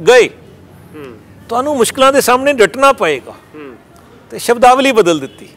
ਗਏ। ਤੁਹਾਨੂੰ ਮੁਸ਼ਕਿਲਾਂ ਦੇ ਸਾਹਮਣੇ ਡਟਣਾ ਪਏਗਾ। ਤੇ ਸ਼ਬਦਾਵਲੀ ਬਦਲ ਦਿੱਤੀ।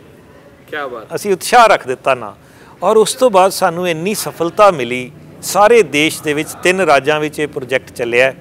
ਕੀ ਬਾਤ ਅਸੀਂ ਉਤਸ਼ਾਹ ਰੱਖ ਦਿੱਤਾ ਨਾ। ਔਰ ਉਸ ਤੋਂ ਬਾਅਦ ਸਾਨੂੰ ਇੰਨੀ ਸਫਲਤਾ ਮਿਲੀ ਸਾਰੇ ਦੇਸ਼ ਦੇ ਵਿੱਚ ਤਿੰਨ ਰਾਜਾਂ ਵਿੱਚ ਇਹ ਪ੍ਰੋਜੈਕਟ ਚੱਲਿਆ।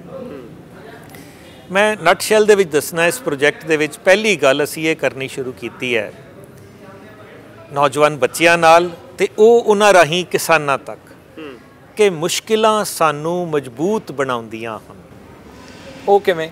ਮੈਂ ਨਟਸ਼ੈਲ ਦੇ ਵਿੱਚ ਦੱਸਣਾ ਇਸ ਪ੍ਰੋਜੈਕਟ ਦੇ ਵਿੱਚ ਪਹਿਲੀ ਗੱਲ ਅਸੀਂ ਇਹ ਕਰਨੀ ਸ਼ੁਰੂ ਕੀਤੀ ਹੈ। ਨੌਜਵਾਨ ਬੱਚਿਆਂ ਨਾਲ ਤੇ ਉਹ ਉਹਨਾਂ ਰਾਹੀਂ ਕਿਸਾਨਾਂ ਤੱਕ ਕਿ ਮੁਸ਼ਕਿਲਾਂ ਸਾਨੂੰ ਮਜ਼ਬੂਤ ਬਣਾਉਂਦੀਆਂ ਹਨ ਉਹ ਕਿਵੇਂ?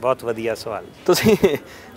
ਬਹੁਤ ਵਧੀਆ ਸਵਾਲ। ਤੁਸੀਂ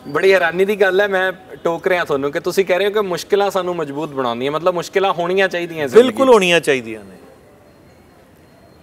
ਬੜੀ ਹੈਰਾਨੀ ਦੀ ਗੱਲ ਹੈ ਮੈਂ ਟੋਕ ਰਿਹਾ ਤੁਹਾਨੂੰ ਕਿ ਤੁਸੀਂ ਕਹਿ ਰਹੇ ਹੋ ਕਿ ਮੁਸ਼ਕਿਲਾਂ ਸਾਨੂੰ ਮਜ਼ਬੂਤ ਬਣਾਉਂਦੀਆਂ ਮਤਲਬ ਮੁਸ਼ਕਿਲਾਂ ਹੋਣੀਆਂ ਚਾਹੀਦੀਆਂ ਬਿਲਕੁਲ ਹੋਣੀਆਂ ਚਾਹੀਦੀਆਂ ਨੇ।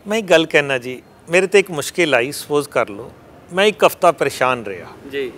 ਮੈਂ ਇੱਕ ਗੱਲ ਕਹਿਣਾ ਜੀ ਮੇਰੇ ਤੇ ਇੱਕ ਮੁਸ਼ਕਿਲ ਆਈ ਸਪੋਜ਼ ਕਰ ਲਓ ਮੈਂ ਇੱਕ ਹਫਤਾ ਪਰੇਸ਼ਾਨ ਰਿਹਾ। ਜੀ।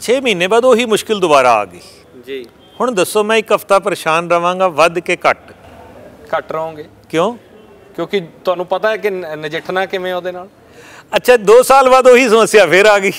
6 ਮਹੀਨੇ ਬਾਅਦ ਉਹੀ ਮੁਸ਼ਕਿਲ ਦੁਬਾਰਾ ਆ ਗਈ। ਜੀ। ਹੁਣ ਦੱਸੋ ਮੈਂ ਇੱਕ ਹਫਤਾ ਪਰੇਸ਼ਾਨ ਰਵਾਂਗਾ ਵੱਧ ਕੇ ਘੱਟ? ਘੱਟ ਰਹੋਗੇ? ਕਿਉਂ? ਕਿਉਂਕਿ ਤੁਹਾਨੂੰ ਪਤਾ ਹੈ ਕਿ ਨਜਿੱਠਣਾ ਕਿਵੇਂ ਉਹਦੇ ਨਾਲ? ਅੱਛਾ 2 ਸਾਲ ਬਾਅਦ ਉਹੀ ਸਮੱਸਿਆ ਫੇਰ ਆ ਗਈ।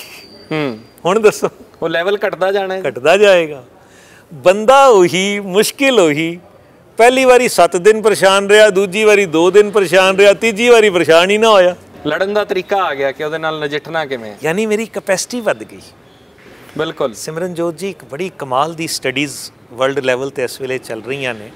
ਹੂੰ। ਹੁਣ ਦੱਸੋ। ਉਹ ਲੈਵਲ ਘਟਦਾ ਜਾਣਾ ਹੈ ਘਟਦਾ ਜਾਏਗਾ। ਬੰਦਾ ਉਹੀ ਮੁਸ਼ਕਿਲ ਉਹੀ ਪਹਿਲੀ ਵਾਰੀ 7 ਦਿਨ ਪਰੇਸ਼ਾਨ ਰਿਹਾ ਦੂਜੀ ਵਾਰੀ 2 ਦਿਨ ਪਰੇਸ਼ਾਨ ਰਿਹਾ ਤੀਜੀ ਵਾਰੀ ਪਰੇਸ਼ਾਨ ਹੀ ਨਾ ਹੋਇਆ। ਲੜਨ ਦਾ ਤਰੀਕਾ ਆ ਗਿਆ ਕਿ ਉਹਦੇ ਨਾਲ ਨਜਿੱਠਣਾ ਕਿਵੇਂ? ਯਾਨੀ ਮੇਰੀ ਕੈਪੈਸਿਟੀ ਵੱਧ ਗਈ। ਬਿਲਕੁਲ। ਸਿਮਰਨਜੋਤ ਜੀ ਇੱਕ ਬੜੀ ਕਮਾਲ ਦੀ ਸਟੱਡੀਜ਼ ਵਰਲਡ ਲੈਵਲ ਤੇ ਇਸ ਵੇਲੇ ਚੱਲ ਰਹੀਆਂ ਨੇ।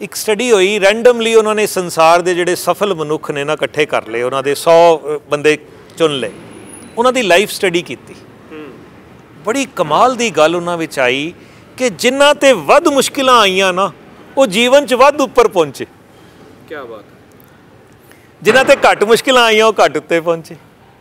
ਇੱਕ ਸਟੱਡੀ ਹੋਈ ਰੈਂਡਮਲੀ ਉਹਨਾਂ ਨੇ ਸੰਸਾਰ ਦੇ ਜਿਹੜੇ ਸਫਲ ਮਨੁੱਖ ਨੇ ਨਾ ਇਕੱਠੇ ਕਰ ਲਏ ਉਹਨਾਂ ਦੇ 100 ਬੰਦੇ ਚੁਣ ਲਏ। ਉਹਨਾਂ ਦੀ ਲਾਈਫ ਸਟੱਡੀ ਕੀਤੀ। ਬੜੀ ਕਮਾਲ ਦੀ ਗੱਲ ਉਹਨਾਂ ਵਿੱਚ ਆਈ ਕਿ ਜਿਨ੍ਹਾਂ ਤੇ ਵੱਧ ਮੁਸ਼ਕਿਲਾਂ ਆਈਆਂ ਨਾ ਉਹ ਜੀਵਨ 'ਚ ਵੱਧ ਉੱਪਰ ਪਹੁੰਚੇ। ਕੀ ਬਾਤ ਜਿਨ੍ਹਾਂ ਤੇ ਘੱਟ ਮੁਸ਼ਕਿਲਾਂ ਆਈਆਂ ਉਹ ਘੱਟ ਉੱਤੇ ਪਹੁੰਚੇ।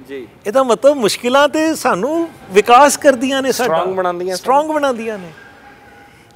ਜੀ। ਇਹਦਾ ਮਤਲਬ ਮੁਸ਼ਕਿਲਾਂ ਤੇ ਸਾਨੂੰ ਵਿਕਾਸ ਕਰਦੀਆਂ ਨੇ ਸਾਡਾ। Strong ਬਣਾਉਂਦੀਆਂ। ਸਟਰੋਂਗ ਬਣਾਉਂਦੀਆਂ ਨੇ।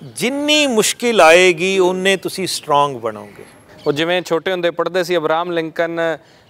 ਜਿੰਨੀ ਮੁਸ਼ਕਿਲ ਆਏਗੀ ਉਨੇ ਤੁਸੀਂ ਸਟਰੋਂਗ ਬਣੋਗੇ। ਉਹ ਜਿਵੇਂ ਛੋਟੇ ਹੁੰਦੇ ਪੜ੍ਹਦੇ ਸੀ ਅਬਰਾਮ ਲਿੰਕਨ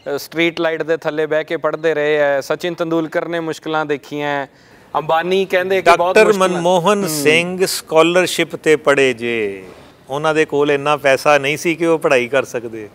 ਸਟਰੀਟ ਲਾਈਟ ਦੇ ਥੱਲੇ ਬਹਿ ਕੇ ਪੜ੍ਹਦੇ ਰਹੇ ਐ ਸਚਿਨ ਤੰਦੂਲਕਰ ਨੇ ਮੁਸ਼ਕਲਾਂ ਦੇਖੀਆਂ ਅੰਬਾਨੀ ਕਹਿੰਦੇ ਕਿ ਬਹੁਤ ਡਾਕਟਰ ਮਨਮੋਹਨ ਸਿੰਘ ਸਕਾਲਰਸ਼ਿਪ ਤੇ ਪੜੇ ਜੇ। ਉਹਨਾਂ ਦੇ ਕੋਲ ਇੰਨਾ ਪੈਸਾ ਨਹੀਂ ਸੀ ਕਿ ਉਹ ਪੜ੍ਹਾਈ ਕਰ ਸਕਦੇ।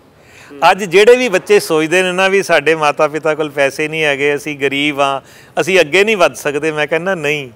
ਅੱਜ ਜਿਹੜੇ ਵੀ ਬੱਚੇ ਸੋਚਦੇ ਨੇ ਨਾ ਵੀ ਸਾਡੇ ਮਾਤਾ-ਪਿਤਾ ਕੋਲ ਪੈਸੇ ਨਹੀਂ ਹੈਗੇ ਅਸੀਂ ਗਰੀਬ ਆ ਅਸੀਂ ਅੱਗੇ ਨਹੀਂ ਵੱਧ ਸਕਦੇ ਮੈਂ ਕਹਿੰਦਾ ਨਹੀਂ।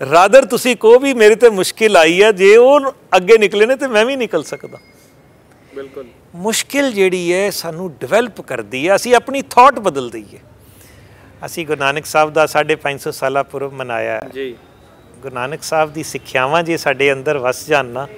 ਰਾਦਰ ਤੁਸੀਂ ਕਹੋ ਵੀ ਮੇਰੇ ਤੇ ਮੁਸ਼ਕਿਲ ਆਈ ਆ ਜੇ ਉਹ ਅੱਗੇ ਨਿਕਲੇ ਨੇ ਤੇ ਮੈਂ ਵੀ ਨਿਕਲ ਸਕਦਾ। ਬਿਲਕੁਲ। ਮੁਸ਼ਕਿਲ ਜਿਹੜੀ ਹੈ ਸਾਨੂੰ ਡਿਵੈਲਪ ਕਰਦੀ ਹੈ। ਅਸੀਂ ਆਪਣੀ ਥਾਟ ਬਦਲ ਦਈਏ ਅਸੀਂ ਗੁਰੂ ਨਾਨਕ ਸਾਹਿਬ ਦਾ 550 ਸਾਲਾ ਪੁਰਬ ਮਨਾਇਆ ਹੈ। ਜੀ। ਗੁਰੂ ਨਾਨਕ ਸਾਹਿਬ ਦੀ ਸਿੱਖਿਆਵਾਂ ਜੇ ਸਾਡੇ ਅੰਦਰ ਵਸ ਜਾਣ ਨਾ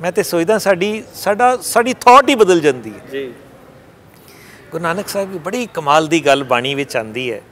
ਮੈਂ ਤੇ ਸੋਚਦਾ ਸਾਡੀ ਸਾਡਾ ਸਾਡੀ ਥਾਟ ਹੀ ਬਦਲ ਜਾਂਦੀ ਹੈ। ਜੀ। ਗੁਰੂ ਨਾਨਕ ਸਾਹਿਬ ਦੀ ਬੜੀ ਕਮਾਲ ਦੀ ਗੱਲ ਬਾਣੀ ਵਿੱਚ ਆਂਦੀ ਹੈ।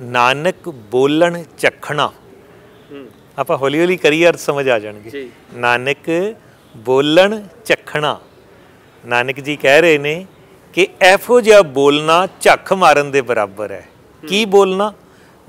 ਨਾਨਕ ਬੋਲਣ ਚੱਖਣਾ। ਆਪਾਂ ਹੌਲੀ ਹੌਲੀ ਕਰੀਏ ਅਰਥ ਸਮਝ ਆ ਜਾਣਗੇ। ਜੀ। ਨਾਨਕ ਬੋਲਣ ਚੱਖਣਾ। ਨਾਨਕ ਜੀ ਕਹਿ ਰਹੇ ਨੇ ਕਿ ਐਫੋ ਜਿਹਾ ਬੋਲਣਾ ਝੱਖ ਮਾਰਨ ਦੇ ਬਰਾਬਰ ਹੈ। ਕੀ ਬੋਲਣਾ?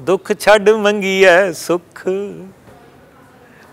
ਦੁੱਖ ਛੱਡ ਮੰਗੀਐ ਸੁਖ।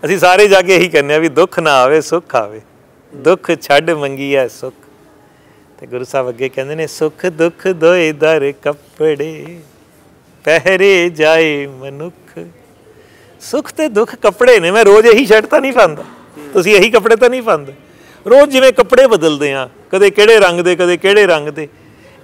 ਅਸੀਂ ਸਾਰੇ ਜਾ ਕੇ ਇਹੀ ਕਹਿੰਦੇ ਆ ਵੀ ਦੁੱਖ ਨਾ ਆਵੇ, ਸੁੱਖ ਆਵੇ। ਦੁੱਖ ਛੱਡ ਮੰਗੀਐ ਸੁਖ। ਤੇ ਗੁਰੂ ਸਾਹਿਬ ਅੱਗੇ ਕਹਿੰਦੇ ਨੇ, ਸੁਖ ਦੁੱਖ ਦੋਏ ਦਰ ਕੱਪੜੇ, ਪਹਿਰੇ ਜਾਏ ਮਨੁੱਖ। ਸੁੱਖ ਤੇ ਦੁੱਖ ਕੱਪੜੇ ਨੇ, ਮੈਂ ਰੋਜ਼ ਇਹੀ ਸ਼ਰਟ ਤਾਂ ਨਹੀਂ ਪਾਉਂਦਾ। ਤੁਸੀਂ ਇਹੀ ਕੱਪੜੇ ਤਾਂ ਨਹੀਂ ਪਾਉਂਦੇ। ਰੋਜ਼ ਜਿਵੇਂ ਕੱਪੜੇ ਬਦਲਦੇ ਆ ਕਦੇ ਕਿਹੜੇ ਰੰਗ ਦੇ ਕਦੇ ਕਿਹੜੇ ਰੰਗ ਦੇ।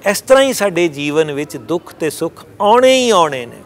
ਇਸ ਤਰ੍ਹਾਂ ਹੀ ਸਾਡੇ ਜੀਵਨ ਵਿੱਚ ਦੁੱਖ ਤੇ ਸੁੱਖ ਆਉਣੇ ਹੀ ਆਉਣੇ ਨੇ।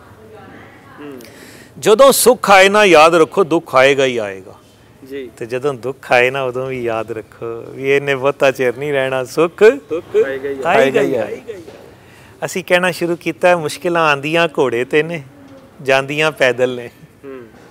ਜਦੋਂ ਸੁੱਖ ਆਏ ਨਾ ਯਾਦ ਰੱਖੋ ਦੁੱਖ ਆਏਗਾ ਹੀ ਆਏਗਾ। ਜੀ। ਤੇ ਜਦੋਂ ਦੁੱਖ ਆਏ ਨਾ ਉਦੋਂ ਵੀ ਯਾਦ ਰੱਖੋ ਵੀ ਇਹਨੇ ਬਹੁਤਾ ਚਿਰ ਨਹੀਂ ਰਹਿਣਾ ਸੁੱਖ ਦੁੱਖ ਆਏਗਾ ਹੀ ਆਏਗਾ। ਅਸੀਂ ਕਹਿਣਾ ਸ਼ੁਰੂ ਕੀਤਾ ਮੁਸ਼ਕਿਲਾਂ ਆਂਦੀਆਂ ਘੋੜੇ ਤੇ ਨੇ ਜਾਂਦੀਆਂ ਪੈਦਲ ਨੇ।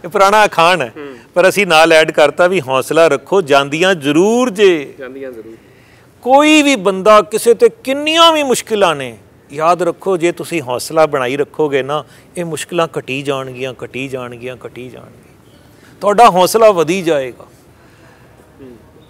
ਇਹ ਪੁਰਾਣਾ ਅਖਾਣ ਹੈ। ਪਰ ਅਸੀਂ ਨਾਲ ਐਡ ਕਰਤਾ ਵੀ ਹੌਸਲਾ ਰੱਖੋ ਜਾਂਦੀਆਂ ਜ਼ਰੂਰ ਜੇ। ਜਾਂਦੀਆਂ ਜ਼ਰੂਰ। ਕੋਈ ਵੀ ਬੰਦਾ ਕਿਸੇ ਤੇ ਕਿੰਨੀਆਂ ਵੀ ਮੁਸ਼ਕਿਲਾਂ ਨੇ ਯਾਦ ਰੱਖੋ ਜੇ ਤੁਸੀਂ ਹੌਸਲਾ ਬਣਾਈ ਰੱਖੋਗੇ ਨਾ ਇਹ ਮੁਸ਼ਕਿਲਾਂ ਘਟੀ ਜਾਣਗੀਆਂ ਘਟੀ ਜਾਣਗੀਆਂ ਘਟੀ ਜਾਣਗੀਆਂ। ਤੁਹਾਡਾ ਹੌਸਲਾ ਵਧੀ ਜਾਏਗਾ।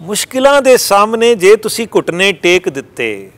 ਮੁਸ਼ਕਿਲਾਂ ਦੇ ਸਾਹਮਣੇ ਜੇ ਤੁਸੀਂ ਘੁਟਨੇ ਟੇਕ ਦਿੱਤੇ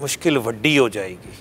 ਮੁਸ਼ਕਿਲ ਵੱਡੀ ਹੋ ਜਾਏਗੀ।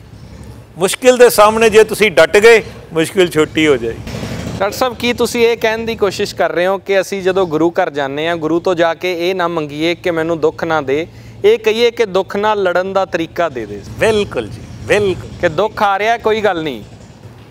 ਮੁਸ਼ਕਿਲ ਦੇ ਸਾਹਮਣੇ ਜੇ ਤੁਸੀਂ ਡਟ ਗਏ ਮੁਸ਼ਕਿਲ ਛੋਟੀ ਹੋ ਜਾਏਗੀ। ਡਾਕਟਰ ਸਾਹਿਬ ਕੀ ਤੁਸੀਂ ਇਹ ਕਹਿਣ ਦੀ ਕੋਸ਼ਿਸ਼ ਕਰ ਰਹੇ ਹੋ ਕਿ ਅਸੀਂ ਜਦੋਂ ਗੁਰੂ ਘਰ ਜਾਂਦੇ ਆ ਗੁਰੂ ਤੋਂ ਜਾ ਕੇ ਇਹ ਨਾ ਮੰਗੀਏ ਕਿ ਮੈਨੂੰ ਦੁੱਖ ਨਾ ਦੇ? ਇਹ ਕਹੀਏ ਕਿ ਦੁੱਖ ਨਾਲ ਲੜਨ ਦਾ ਤਰੀਕਾ ਦੇ ਦੇ। ਬਿਲਕੁਲ ਜੀ ਬਿਲਕੁਲ। ਕਿ ਦੁੱਖ ਆ ਰਿਹਾ ਕੋਈ ਗੱਲ ਨਹੀਂ।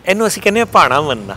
ਇਹਨੂੰ ਅਸੀਂ ਕਹਿੰਦੇ ਆ ਭਾਣਾ ਮੰਨਣਾ।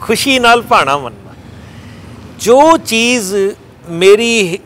ਖੁਸ਼ੀ ਨਾਲ ਭਾਣਾ ਮੰਨਣਾ। ਜੋ ਚੀਜ਼ ਮੇਰੀ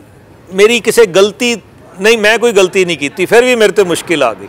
ਮੇਰੀ ਕਿਸੇ ਗਲਤੀ ਨਹੀਂ ਮੈਂ ਕੋਈ ਗਲਤੀ ਨਹੀਂ ਕੀਤੀ ਫਿਰ ਵੀ ਮੇਰੇ ਤੇ ਮੁਸ਼ਕਿਲ ਆ ਗਈ।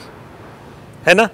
ਹੈ ਨਾ?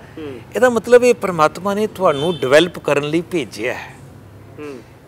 ਇਹਦਾ ਮਤਲਬ ਇਹ ਪ੍ਰਮਾਤਮਾ ਨੇ ਤੁਹਾਨੂੰ ਡਿਵੈਲਪ ਕਰਨ ਲਈ ਭੇਜਿਆ ਹੈ।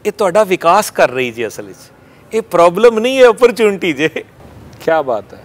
ਇਹ ਤੁਹਾਡਾ ਵਿਕਾਸ ਕਰ ਰਹੀ ਜੀ ਅਸਲ ਵਿੱਚ। ਇਹ ਪ੍ਰੋਬਲਮ ਨਹੀਂ ਹੈ ਓਪਰਚੁਨਿਟੀ ਜੇ। ਕੀ ਬਾਤ ਹੈ।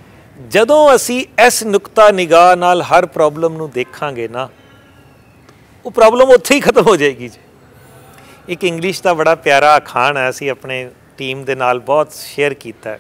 ਜਦੋਂ ਅਸੀਂ ਇਸ ਨੁਕਤਾ ਨਿਗਾਹ ਨਾਲ ਹਰ ਪ੍ਰੋਬਲਮ ਨੂੰ ਦੇਖਾਂਗੇ ਨਾ ਉਹ ਪ੍ਰੋਬਲਮ ਉੱਥੇ ਹੀ ਖਤਮ ਹੋ ਜਾਏਗੀ ਜੀ। ਇੱਕ ਇੰਗਲਿਸ਼ ਦਾ ਬੜਾ ਪਿਆਰਾ ਅਖਾਣ ਹੈ ਅਸੀਂ ਆਪਣੇ ਟੀਮ ਦੇ ਨਾਲ ਬਹੁਤ ਸ਼ੇਅਰ ਕੀਤਾ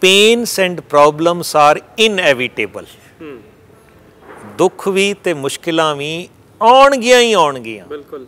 pains and problems are inevitable ਹੂੰ। ਦੁੱਖ ਵੀ ਤੇ ਮੁਸ਼ਕਿਲਾਂ ਵੀ ਆਉਣਗੀਆਂ ਹੀ ਆਉਣਗੀਆਂ। ਬਿਲਕੁਲ।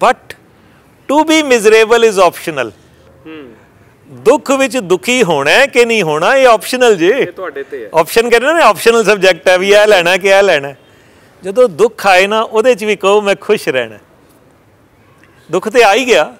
But to be miserable is optional ਹੂੰ। ਦੁੱਖ ਵਿੱਚ ਦੁਖੀ ਹੋਣਾ ਹੈ ਕਿ ਨਹੀਂ ਹੋਣਾ ਇਹ ਆਪਸ਼ਨਲ ਜੇ। ਇਹ ਤੁਹਾਡੇ ਤੇ ਹੈ। ਆਪਸ਼ਨ ਕਹਿੰਦੇ ਨੇ ਆਪਸ਼ਨਲ ਸਬਜੈਕਟ ਹੈ ਵੀ ਇਹ ਲੈਣਾ ਕਿ ਇਹ ਲੈਣਾ। ਜਦੋਂ ਦੁੱਖ ਆਏ ਨਾ ਉਹਦੇ 'ਚ ਵੀ ਕਹੋ ਮੈਂ ਖੁਸ਼ ਰਹਿਣਾ ਦੁੱਖ ਤੇ ਆ ਹੀ ਗਿਆ।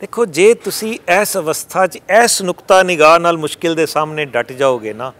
ਦੇਖੋ ਜੇ ਤੁਸੀਂ ਇਸ ਅਵਸਥਾ 'ਚ ਇਸ ਨੁਕਤਾ ਨਿਗਾਹ ਨਾਲ ਮੁਸ਼ਕਿਲ ਦੇ ਸਾਹਮਣੇ ਡਟ ਜਾਓਗੇ ਨਾ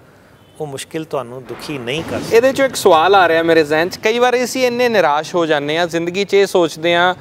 ਉਹ ਮੁਸ਼ਕਿਲ ਤੁਹਾਨੂੰ ਦੁਖੀ ਨਹੀਂ ਕਰ ਸਕਦੀ। ਇਹਦੇ ਚੋਂ ਇੱਕ ਸਵਾਲ ਆ ਰਿਹਾ ਮੇਰੇ ਜ਼ਿਹਨ 'ਚ। ਕਈ ਵਾਰ ਅਸੀਂ ਇੰਨੇ ਨਿਰਾਸ਼ ਹੋ ਜਾਂਦੇ ਆ ਜ਼ਿੰਦਗੀ 'ਚ ਇਹ ਸੋਚਦੇ ਆ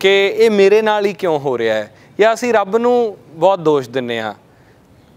ਕਿ ਇਹ ਮੇਰੇ ਨਾਲ ਹੀ ਕਿਉਂ ਹੋ ਰਿਹਾ ਹੈ? ਜਾਂ ਅਸੀਂ ਰੱਬ ਨੂੰ ਬਹੁਤ ਦੋਸ਼ ਦਿੰਨੇ ਆ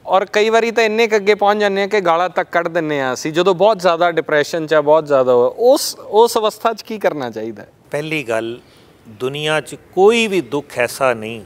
ਔਰ ਕਈ ਵਾਰੀ ਤਾਂ ਇੰਨੇ ਕੁ ਅੱਗੇ ਪਹੁੰਚ ਜਾਂਦੇ ਆ ਕਿ ਗਾਲਾਂ ਤੱਕ ਕੱਢ ਦਿੰਨੇ ਆ ਅਸੀਂ ਜਦੋਂ ਬਹੁਤ ਜ਼ਿਆਦਾ ਡਿਪਰੈਸ਼ਨ 'ਚ ਆ ਬਹੁਤ ਜ਼ਿਆਦਾ ਉਸ ਉਸ ਅਵਸਥਾ 'ਚ ਕੀ ਕਰਨਾ ਚਾਹੀਦਾ? ਪਹਿਲੀ ਗੱਲ ਦੁਨੀਆ 'ਚ ਕੋਈ ਵੀ ਦੁੱਖ ਐਸਾ ਨਹੀਂ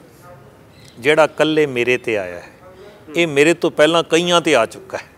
ਜਿਹੜਾ ਕੱਲੇ ਮੇਰੇ ਤੇ ਆਇਆ ਹੈ। ਇਹ ਮੇਰੇ ਤੋਂ ਪਹਿਲਾਂ ਕਈਆਂ ਤੇ ਆ ਚੁੱਕਾ ਹੈ।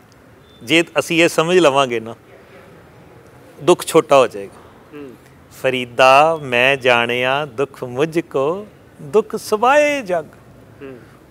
ਜੇ ਅਸੀਂ ਇਹ ਸਮਝ ਲਵਾਂਗੇ ਨਾ ਦੁੱਖ ਛੋਟਾ ਹੋ ਜਾਏਗਾ। ਫਰੀਦਾ ਮੈਂ ਜਾਣਿਆ ਦੁੱਖ ਮੁਝ ਕੋ ਦੁੱਖ ਸਵਾਏ ਜਗ।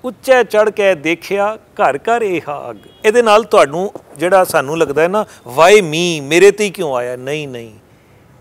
ਉੱਚੇ ਚੜ ਕੇ ਦੇਖਿਆ ਘਰ ਘਰ ਇਹ ਆਗ। ਇਹਦੇ ਨਾਲ ਤੁਹਾਨੂੰ ਜਿਹੜਾ ਸਾਨੂੰ ਲੱਗਦਾ ਹੈ ਨਾ ਵਾਈ ਮੀ ਮੇਰੇ ਤੇ ਕਿਉਂ ਆਇਆ? ਨਹੀਂ ਨਹੀਂ।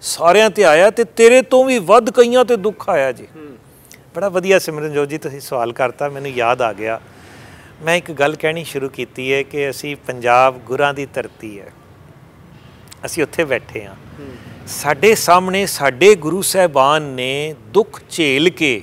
ਸਾਰਿਆਂ ਤੇ ਆਇਆ ਤੇ ਤੇਰੇ ਤੋਂ ਵੀ ਵੱਧ ਕਈਆਂ ਤੇ ਦੁੱਖ ਆਇਆ ਜੀ। ਬੜਾ ਵਧੀਆ ਸਿਮਰਨਜੋਤ ਜੀ ਤੁਸੀਂ ਸਵਾਲ ਕਰਤਾ ਮੈਨੂੰ ਯਾਦ ਆ ਗਿਆ। ਮੈਂ ਇੱਕ ਗੱਲ ਕਹਿਣੀ ਸ਼ੁਰੂ ਕੀਤੀ ਹੈ ਕਿ ਅਸੀਂ ਪੰਜਾਬ ਗੁਰਾਂ ਦੀ ਧਰਤੀ ਹੈ। ਅਸੀਂ ਉੱਥੇ ਬੈਠੇ ਹਾਂ। ਸਾਡੇ ਸਾਹਮਣੇ ਸਾਡੇ ਗੁਰੂ ਸਾਹਿਬਾਨ ਨੇ ਦੁੱਖ ਝੇਲ ਕੇ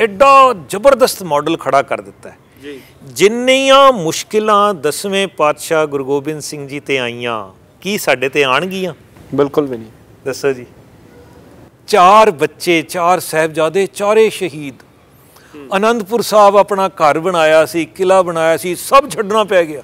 ਐਡਾ ਜ਼ਬਰਦਸਤ ਮਾਡਲ ਖੜਾ ਕਰ ਦਿੱਤਾ ਹੈ। ਜੀ। ਜਿੰਨੀਆਂ ਮੁਸ਼ਕਿਲਾਂ ਦਸਵੇਂ ਪਾਤਸ਼ਾਹ ਗੁਰੂ ਗੋਬਿੰਦ ਸਿੰਘ ਜੀ ਤੇ ਆਈਆਂ ਕੀ ਸਾਡੇ ਤੇ ਆਣਗੀਆਂ ਬਿਲਕੁਲ ਵੀ ਨਹੀਂ। ਦੱਸੋ ਜੀ। ਚਾਰ ਬੱਚੇ ਚਾਰ ਸਾਹਿਬਜ਼ਾਦੇ ਚਾਰੇ ਸ਼ਹੀਦ। ਆਨੰਦਪੁਰ ਸਾਹਿਬ ਆਪਣਾ ਘਰ ਬਣਾਇਆ ਸੀ ਕਿਲਾ ਬਣਾਇਆ ਸੀ ਸਭ ਛੱਡਣਾ ਪੈ ਗਿਆ।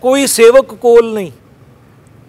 ਕੋਈ ਸੇਵਕ ਕੋਲ ਨਹੀਂ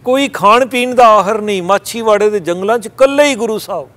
ਕੋਈ ਖਾਣ ਪੀਣ ਦਾ ਆਹਰ ਨਹੀਂ ਮਾਛੀਵਾੜੇ ਦੇ ਜੰਗਲਾਂ 'ਚ ਇਕੱਲੇ ਹੀ ਗੁਰੂ ਸਾਹਿਬ।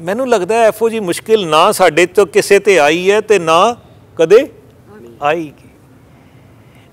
ਮੈਨੂੰ ਲੱਗਦਾ ਇਹੋ ਜੀ ਮੁਸ਼ਕਿਲ ਨਾ ਸਾਡੇ ਤੋਂ ਕਿਸੇ ਤੇ ਆਈ ਹੈ ਤੇ ਨਾ ਕਦੇ ਆਏਗੀ।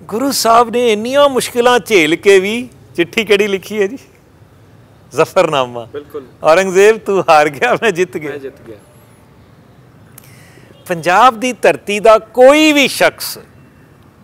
ਗੁਰੂ ਸਾਹਿਬ ਨੇ ਇੰਨੀਆਂ ਮੁਸ਼ਕਿਲਾਂ ਝੇਲ ਕੇ ਵੀ ਚਿੱਠੀ ਕਿਹੜੀ ਲਿਖੀ ਹੈ ਜੀ? ਜ਼ਫਰਨਾਮਾ। ਬਿਲਕੁਲ। ਔਰੰਗਜ਼ੇਬ ਤੂੰ ਹਾਰ ਗਿਆ ਮੈਂ ਜਿੱਤ ਗਿਆ। ਜਿੱਤ ਗਿਆ। ਪੰਜਾਬ ਦੀ ਧਰਤੀ ਦਾ ਕੋਈ ਵੀ ਸ਼ਖਸ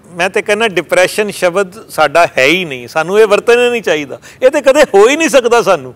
ਮੈਂ ਤੇ ਕਹਿੰਦਾ ਡਿਪਰੈਸ਼ਨ ਸ਼ਬਦ ਸਾਡਾ ਹੈ ਹੀ ਨਹੀਂ ਸਾਨੂੰ ਇਹ ਵਰਤਣਾ ਨਹੀਂ ਚਾਹੀਦਾ। ਇਹ ਤੇ ਕਦੇ ਹੋ ਹੀ ਨਹੀਂ ਸਕਦਾ ਸਾਨੂੰ।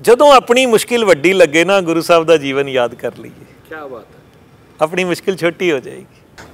ਜਦੋਂ ਆਪਣੀ ਮੁਸ਼ਕਿਲ ਵੱਡੀ ਲੱਗੇ ਨਾ ਗੁਰੂ ਸਾਹਿਬ ਦਾ ਜੀਵਨ ਯਾਦ ਕਰ ਲਈਏ। ਕੀ ਬਾਤ ਹੈ। ਆਪਣੀ ਮੁਸ਼ਕਿਲ ਛੋਟੀ ਹੋ ਜਾਏਗੀ।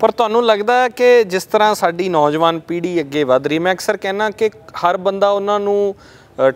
ਪਰ ਤੁਹਾਨੂੰ ਲੱਗਦਾ ਹੈ ਕਿ ਜਿਸ ਤਰ੍ਹਾਂ ਸਾਡੀ ਨੌਜਵਾਨ ਪੀੜ੍ਹੀ ਅੱਗੇ ਵਧ ਰਹੀ ਮੈਂ ਅਕਸਰ ਕਹਿਣਾ ਕਿ ਹਰ ਬੰਦਾ ਉਹਨਾਂ ਨੂੰ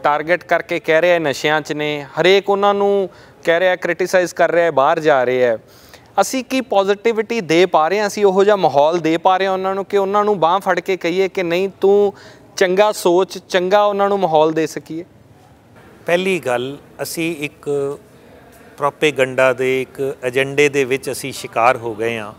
ਟਾਰਗੇਟ ਕਰਕੇ ਕਹਿ ਰਿਹਾ ਹੈ ਨਸ਼ਿਆਂ 'ਚ ਨੇ ਹਰੇਕ ਉਹਨਾਂ ਨੂੰ ਕਹਿ ਰਿਹਾ ਕ੍ਰਿਟਿਸਾਈਜ਼ ਕਰ ਰਿਹਾ ਹੈ ਬਾਹਰ ਜਾ ਰਿਹਾ ਹੈ। ਅਸੀਂ ਕੀ ਪੋਜ਼ਿਟਿਵਿਟੀ ਦੇ ਪਾ ਰਹੇ ਹਾਂ? ਅਸੀਂ ਉਹੋ ਜਿਹਾ ਮਾਹੌਲ ਦੇ ਪਾ ਰਹੇ ਹਾਂ ਉਹਨਾਂ ਨੂੰ ਕਿ ਉਹਨਾਂ ਨੂੰ ਬਾਹ ਫੜ ਕੇ ਕਹੀਏ ਕਿ ਨਹੀਂ ਤੂੰ ਚੰਗਾ ਸੋਚ ਚੰਗਾ ਉਹਨਾਂ ਨੂੰ ਮਾਹੌਲ ਦੇ ਸਕੀਏ। ਪਹਿਲੀ ਗੱਲ ਅਸੀਂ ਇੱਕ ਪ੍ਰੋਪੇਗੰਡਾ ਦੇ ਇੱਕ ਏਜੰਡੇ ਦੇ ਵਿੱਚ ਅਸੀਂ ਸ਼ਿਕਾਰ ਹੋ ਗਏ ਹਾਂ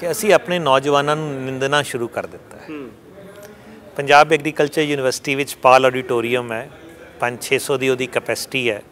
ਕਿ ਅਸੀਂ ਆਪਣੇ ਨੌਜਵਾਨਾਂ ਨੂੰ ਨਿੰਦਣਾ ਸ਼ੁਰੂ ਕਰ ਦਿੱਤਾ ਹੈ। ਪੰਜਾਬ ਐਗਰੀਕਲਚਰ ਯੂਨੀਵਰਸਿਟੀ ਵਿੱਚ ਪਾਲ ਆਡੀਟੋਰੀਅਮ ਹੈ 5-600 ਦੀ ਉਹਦੀ ਕੈਪੈਸਿਟੀ ਹੈ।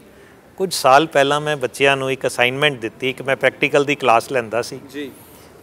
ਕੁਝ ਸਾਲ ਪਹਿਲਾਂ ਮੈਂ ਬੱਚਿਆਂ ਨੂੰ ਇੱਕ ਅਸਾਈਨਮੈਂਟ ਦਿੱਤੀ ਕਿ ਮੈਂ ਪ੍ਰੈਕਟੀਕਲ ਦੀ ਕਲਾਸ ਲੈਂਦਾ ਸੀ। ਜੀ।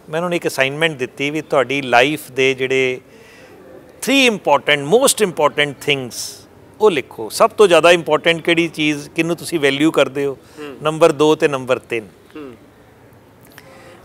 ਮੈਂ ਉਹਨਾਂ ਨੂੰ ਇੱਕ ਅਸਾਈਨਮੈਂਟ ਦਿੱਤੀ ਵੀ ਤੁਹਾਡੀ ਲਾਈਫ ਦੇ ਜਿਹੜੇ 3 ਇੰਪੋਰਟੈਂਟ ਮੋਸਟ ਇੰਪੋਰਟੈਂਟ ਥਿੰਗਸ ਉਹ ਲਿਖੋ। ਸਭ ਤੋਂ ਜ਼ਿਆਦਾ ਇੰਪੋਰਟੈਂਟ ਕਿਹੜੀ ਚੀਜ਼ ਕਿਹਨੂੰ ਤੁਸੀਂ ਵੈਲਿਊ ਕਰਦੇ ਹੋ? ਨੰਬਰ 2 ਤੇ ਨੰਬਰ 3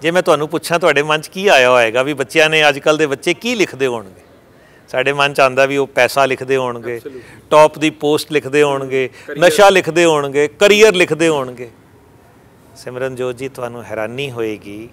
ਜੇ ਮੈਂ ਤੁਹਾਨੂੰ ਪੁੱਛਾਂ ਤੁਹਾਡੇ ਮਨ 'ਚ ਕੀ ਆਇਆ ਹੋਏਗਾ ਵੀ ਬੱਚਿਆਂ ਨੇ ਅੱਜ ਕੱਲ ਦੇ ਬੱਚੇ ਕੀ ਲਿਖਦੇ ਹੋਣਗੇ? ਸਾਡੇ ਮਨ 'ਚ ਆਂਦਾ ਵੀ ਉਹ ਪੈਸਾ ਲਿਖਦੇ ਹੋਣਗੇ ਟੌਪ ਦੀ ਪੋਸਟ ਲਿਖਦੇ ਹੋਣਗੇ ਨਸ਼ਾ ਲਿਖਦੇ ਹੋਣਗੇ ਕੈਰੀਅਰ ਲਿਖਦੇ ਹੋਣਗੇ। ਸਿਮਰਨਜੋਤ ਜੀ ਤੁਹਾਨੂੰ ਹੈਰਾਨੀ ਹੋਏਗੀ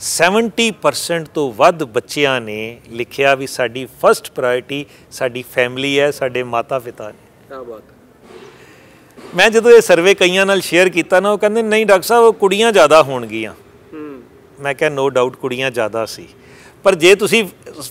70% ਤੋਂ ਵੱਧ ਬੱਚਿਆਂ ਨੇ ਲਿਖਿਆ ਵੀ ਸਾਡੀ ਫਰਸਟ ਪ੍ਰਾਇੋਰਟੀ ਸਾਡੀ ਫੈਮਿਲੀ ਹੈ ਸਾਡੇ ਮਾਤਾ-ਪਿਤਾ ਨੇ। ਕੀ ਬਾਤ ਮੈਂ ਜਦੋਂ ਇਹ ਸਰਵੇ ਕਈਆਂ ਨਾਲ ਸ਼ੇਅਰ ਕੀਤਾ ਨਾ ਉਹ ਕਹਿੰਦੇ ਨਹੀਂ ਡਾਕਟਰ ਸਾਹਿਬ ਉਹ ਕੁੜੀਆਂ ਜ਼ਿਆਦਾ ਹੋਣਗੀਆਂ। ਹੂੰ। ਮੈਂ ਕਿਹਾ ਨੋ ਡਾਊਟ ਕੁੜੀਆਂ ਜ਼ਿਆਦਾ ਸੀ। ਪਰ ਜੇ ਤੁਸੀਂ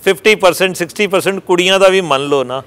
50% 60% ਕੁੜੀਆਂ ਦਾ ਵੀ ਮੰਨ ਲਓ ਨਾ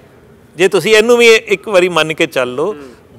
ਜੇ ਤੁਸੀਂ ਇਹਨੂੰ ਵੀ ਇੱਕ ਵਾਰੀ ਮੰਨ ਕੇ ਚੱਲ ਲਓ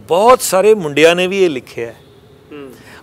ਬਹੁਤ ਸਾਰੇ ਮੁੰਡਿਆਂ ਨੇ ਵੀ ਇਹ ਲਿਖਿਆ ਹੈ।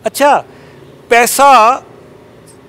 ਅੱਛਾ ਪੈਸਾ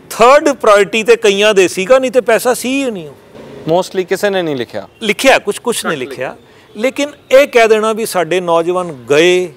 ਥਰਡ ਪ੍ਰਾਇੋਰਟੀ ਤੇ ਕਈਆਂ ਦੇ ਸੀਗਾ ਨਹੀਂ ਤੇ ਪੈਸਾ ਸੀ ਹੀ ਨਹੀਂ ਮੋਸਟਲੀ ਕਿਸੇ ਨੇ ਨਹੀਂ ਲਿਖਿਆ। ਲਿਖਿਆ ਕੁਝ ਕੁਝ ਨੇ ਲਿਖਿਆ। ਲੇਕਿਨ ਇਹ ਕਹਿ ਦੇਣਾ ਵੀ ਸਾਡੇ ਨੌਜਵਾਨ ਗਏ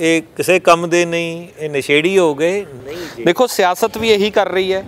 ਇਹ ਕਿਸੇ ਕੰਮ ਦੇ ਨਹੀਂ ਇਹ ਨਸ਼ੇੜੀ ਹੋ ਗਏ ਨਹੀਂ ਦੇਖੋ ਸਿਆਸਤ ਵੀ ਇਹੀ ਕਰ ਰਹੀ ਹੈ।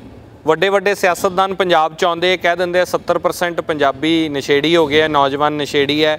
ਵੱਡੇ ਵੱਡੇ ਸਿਆਸਤਦਾਨ ਪੰਜਾਬ ਚ ਆਉਂਦੇ ਕਹਿ ਦਿੰਦੇ ਆ 70% ਪੰਜਾਬੀ ਨਸ਼ੇੜੀ ਹੋ ਗਏ ਆ ਨੌਜਵਾਨ ਨਸ਼ੇੜੀ ਹੈ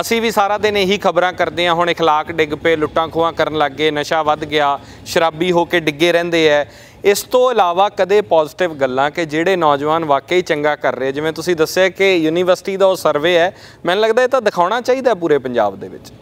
ਅਸੀਂ ਵੀ ਸਾਰਾ ਦਿਨ ਇਹੀ ਖਬਰਾਂ ਕਰਦੇ ਆ ਹੁਣ اخلاق ਡਿੱਗ ਪਏ ਲੁੱਟਾਂ ਖੋਹਾਂ ਕਰਨ ਲੱਗ ਗਏ ਨਸ਼ਾ ਵੱਧ ਗਿਆ ਸ਼ਰਾਬੀ ਹੋ ਕੇ ਡਿੱਗੇ ਰਹਿੰਦੇ ਐ ਇਸ ਤੋਂ ਇਲਾਵਾ ਕਦੇ ਪੋਜ਼ਿਟਿਵ ਗੱਲਾਂ ਕਿ ਜਿਹੜੇ ਨੌਜਵਾਨ ਵਾਕਈ ਚੰਗਾ ਕਰ ਰਹੇ ਜਿਵੇਂ ਤੁਸੀਂ ਦੱਸਿਆ ਕਿ ਯੂਨੀਵਰਸਿਟੀ ਦਾ ਉਹ ਸਰਵੇ ਹੈ ਮੈਨੂੰ ਲੱਗਦਾ ਇਹ ਤਾਂ ਦਿਖਾਉਣਾ ਚਾਹੀਦਾ ਪੂਰੇ ਪੰਜਾਬ ਦੇ ਵਿੱਚ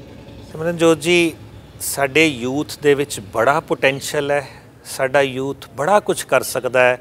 ਸਿਮਰਨਜੋਤ ਜੀ ਸਾਡੇ ਯੂਥ ਦੇ ਵਿੱਚ ਬੜਾ ਪੋਟੈਂਸ਼ੀਅਲ ਹੈ ਸਾਡਾ ਯੂਥ ਬੜਾ ਕੁਝ ਕਰ ਸਕਦਾ ਹੈ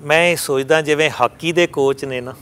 ਮੈਂ ਇਹ ਸੋਚਦਾ ਜਿਵੇਂ ਹਾਕੀ ਦੇ ਕੋਚ ਨੇ ਨਾ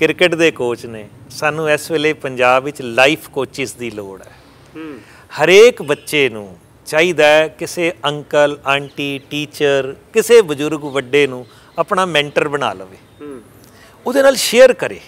ਕ੍ਰਿਕਟ ਦੇ ਕੋਚ ਨੇ ਸਾਨੂੰ ਇਸ ਵੇਲੇ ਪੰਜਾਬ ਵਿੱਚ ਲਾਈਫ ਕੋਚਿਸ ਦੀ ਲੋੜ ਹੈ। ਹਰੇਕ ਬੱਚੇ ਨੂੰ ਚਾਹੀਦਾ ਹੈ ਕਿਸੇ ਅੰਕਲ ਆਂਟੀ ਟੀਚਰ ਕਿਸੇ ਬਜ਼ੁਰਗ ਵੱਡੇ ਨੂੰ ਆਪਣਾ ਮੈਂਟਰ ਬਣਾ ਲਵੇ। ਉਹਦੇ ਨਾਲ ਸ਼ੇਅਰ ਕਰੇ।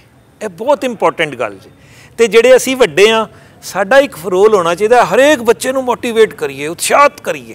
ਇਹ ਬਹੁਤ ਇੰਪੋਰਟੈਂਟ ਗੱਲ ਜੀ। ਤੇ ਜਿਹੜੇ ਅਸੀਂ ਵੱਡੇ ਆ ਸਾਡਾ ਇੱਕ ਰੋਲ ਹੋਣਾ ਚਾਹੀਦਾ ਹਰੇਕ ਬੱਚੇ ਨੂੰ ਮੋਟੀਵੇਟ ਕਰੀਏ ਉਤਸ਼ਾਹਤ ਕਰੀਏ।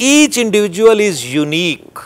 ਈਚ ਇੰਡੀਵਿਜੂਅਲ ਇਜ਼ ਯੂਨੀਕ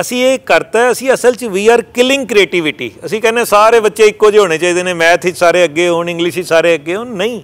ਅਸੀਂ ਇਹ ਕਰਤਾ ਅਸੀਂ ਅਸਲ 'ਚ ਵੀ ਆਰ ਕਿਲਿੰਗ ਕ੍ਰੀਏਟੀਵਿਟੀ ਅਸੀਂ ਕਹਿੰਦੇ ਸਾਰੇ ਬੱਚੇ ਇੱਕੋ ਜਿਹੇ ਹੋਣੇ ਚਾਹੀਦੇ ਨੇ ਮੈਥ ਵਿੱਚ ਸਾਰੇ ਅੱਗੇ ਹੋਣ ਇੰਗਲਿਸ਼ ਵਿੱਚ ਸਾਰੇ ਅੱਗੇ ਹੋਣ। ਨਹੀਂ।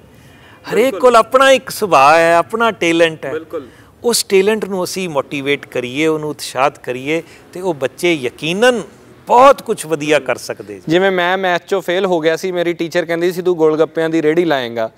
ਹਰੇਕ ਕੋਲ ਆਪਣਾ ਇੱਕ ਸੁਭਾਅ ਹੈ ਆਪਣਾ ਟੈਲੈਂਟ ਹੈ। ਬਿਲਕੁਲ। ਉਸ ਟੈਲੈਂਟ ਨੂੰ ਅਸੀਂ ਮੋਟੀਵੇਟ ਕਰੀਏ ਉਹਨੂੰ ਉਤਸ਼ਾਹਤ ਕਰੀਏ ਤੇ ਉਹ ਬੱਚੇ ਯਕੀਨਨ ਬਹੁਤ ਕੁਝ ਵਧੀਆ ਕਰ ਸਕਦੇ ਜਿਵੇਂ ਮੈਂ ਮੈਥ ਚੋਂ ਫੇਲ ਹੋ ਗਿਆ ਸੀ ਮੇਰੀ ਟੀਚਰ ਕਹਿੰਦੀ ਸੀ ਤੂੰ ਗੋਲਗੱਪਿਆਂ ਦੀ ਰੇੜੀ ਲਾਏਗਾ।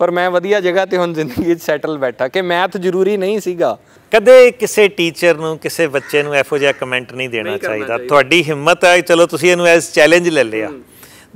ਪਰ ਮੈਂ ਵਧੀਆ ਜਗ੍ਹਾ ਤੇ ਹੁਣ ਜ਼ਿੰਦਗੀ ਵਿੱਚ ਸੈਟਲ ਬੈਠਾ ਕਿ ਮੈਥ ਜ਼ਰੂਰੀ ਨਹੀਂ ਸੀਗਾ। ਕਦੇ ਕਿਸੇ ਟੀਚਰ ਨੂੰ ਕਿਸੇ ਬੱਚੇ ਨੂੰ ਇਹੋ ਜਿਹਾ ਕਮੈਂਟ ਨਹੀਂ ਦੇਣਾ ਚਾਹੀਦਾ। ਤੁਹਾਡੀ ਹਿੰਮਤ ਹੈ ਚਲੋ ਤੁਸੀਂ ਇਹਨੂੰ ਐਸ ਚੈਲੰਜ ਲੈ ਲਿਆ।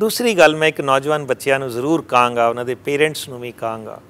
ਦੂਸਰੀ ਗੱਲ ਮੈਂ ਇੱਕ ਨੌਜਵਾਨ ਬੱਚਿਆਂ ਨੂੰ ਜ਼ਰੂਰ ਕਹਾਂਗਾ ਉਹਨਾਂ ਦੇ ਪੇਰੈਂਟਸ ਨੂੰ ਵੀ ਕਹਾਂਗਾ।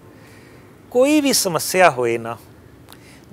ਕੋਈ ਵੀ ਸਮੱਸਿਆ ਹੋਏ ਨਾ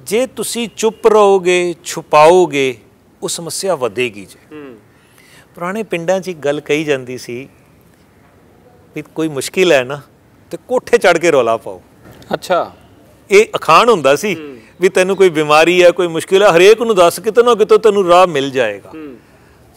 ਜੇ ਤੁਸੀਂ ਚੁੱਪ ਰਹੋਗੇ ਛੁਪਾਓਗੇ ਉਹ ਸਮੱਸਿਆ ਵਧੇਗੀ ਜੀ। ਪੁਰਾਣੇ ਪਿੰਡਾਂ 'ਚ ਇੱਕ ਗੱਲ ਕਹੀ ਜਾਂਦੀ ਸੀ ਵੀ ਕੋਈ ਮੁਸ਼ਕਿਲ ਹੈ ਨਾ ਤੇ ਕੋਠੇ ਚੜ ਕੇ ਰੋਲਾ ਪਾਓ। ਅੱਛਾ। ਇਹ ਅਖਾਣ ਹੁੰਦਾ ਸੀ ਵੀ ਤੈਨੂੰ ਕੋਈ ਬਿਮਾਰੀ ਹੈ ਕੋਈ ਮੁਸ਼ਕਿਲ ਹੈ ਹਰੇਕ ਨੂੰ ਦੱਸ ਕਿਤੇ ਨਾ ਕਿਤੇ ਤੈਨੂੰ ਰਾਹ ਮਿਲ ਜਾਏਗਾ।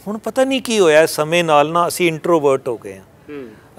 ਹੁਣ ਪਤਾ ਨਹੀਂ ਕੀ ਹੋਇਆ ਸਮੇਂ ਨਾਲ ਨਾ ਅਸੀਂ ਇੰਟਰੋਵਰਟ ਹੋ ਗਏ ਹਾਂ।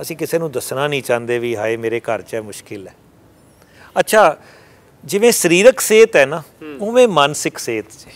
ਅਸੀਂ ਕਿਸੇ ਨੂੰ ਦੱਸਣਾ ਨਹੀਂ ਚਾਹੁੰਦੇ ਵੀ ਹਾਏ ਮੇਰੇ ਘਰ 'ਚ ਇਹ ਮੁਸ਼ਕਿਲ ਹੈ। ਅੱਛਾ ਜਿਵੇਂ ਸਰੀਰਕ ਸਿਹਤ ਹੈ ਨਾ ਉਵੇਂ ਮਾਨਸਿਕ ਸਿਹਤ ਜੀ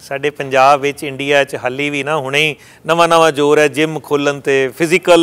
ਸਾਡੇ ਪੰਜਾਬ ਵਿੱਚ ਇੰਡੀਆ 'ਚ ਹਾਲੀ ਵੀ ਨਾ ਹੁਣੇ ਹੀ ਨਵਾਂ ਨਵਾਂ ਜ਼ੋਰ ਹੈ ਜਿਮ ਖੋਲਣ ਤੇ ਫਿਜ਼ੀਕਲ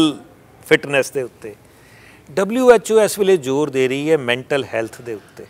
ਫਿਟਨੈਸ ਦੇ ਉੱਤੇ। WHO ਇਸ ਵੇਲੇ ਜ਼ੋਰ ਦੇ ਰਹੀ ਹੈ ਮੈਂਟਲ ਹੈਲਥ ਦੇ ਉੱਤੇ।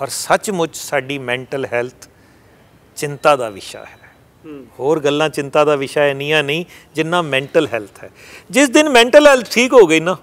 ਔਰ ਸੱਚਮੁੱਚ ਸਾਡੀ ਮੈਂਟਲ ਹੈਲਥ ਚਿੰਤਾ ਦਾ ਵਿਸ਼ਾ ਹੈ। ਹੋਰ ਗੱਲਾਂ ਚਿੰਤਾ ਦਾ ਵਿਸ਼ਾ ਇੰਨੀਆਂ ਨਹੀਂ ਜਿੰਨਾ ਮੈਂਟਲ ਹੈਲਥ ਹੈ। ਜਿਸ ਦਿਨ ਮੈਂਟਲ ਹੈਲਥ ਠੀਕ ਹੋ ਗਈ ਨਾ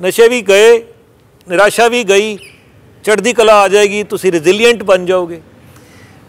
ਨਸ਼ੇ ਵੀ ਗਏ ਨਿਰਾਸ਼ਾ ਵੀ ਗਈ ਚੜ੍ਹਦੀ ਕਲਾ ਆ ਜਾਏਗੀ ਤੁਸੀਂ ਰੈਜ਼ਿਲੀਐਂਟ ਬਣ ਜਾਓਗੇ।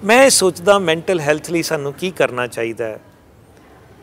ਮੈਂ ਸੋਚਦਾ ਮੈਂਟਲ ਹੈਲਥ ਲਈ ਸਾਨੂੰ ਕੀ ਕਰਨਾ ਚਾਹੀਦਾ ਹੈ?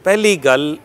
ਪਹਿਲੀ ਗੱਲ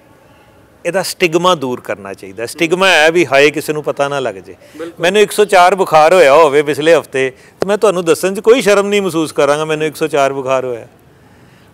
ਇਹਦਾ ਸਟਿਗਮਾ ਦੂਰ ਕਰਨਾ ਚਾਹੀਦਾ। ਸਟਿਗਮਾ ਹੈ ਵੀ ਹਾਏ ਕਿਸੇ ਨੂੰ ਪਤਾ ਨਾ ਲੱਗ ਜੇ। ਮੈਨੂੰ 104 ਬੁਖਾਰ ਹੋਇਆ ਹੋਵੇ ਪਿਛਲੇ ਹਫ਼ਤੇ ਤੇ ਮੈਂ ਤੁਹਾਨੂੰ ਦੱਸਣ 'ਚ ਕੋਈ ਸ਼ਰਮ ਨਹੀਂ ਮਹਿਸੂਸ ਕਰਾਂਗਾ ਮੈਨੂੰ 104 ਬੁਖਾਰ ਹੋਇਆ।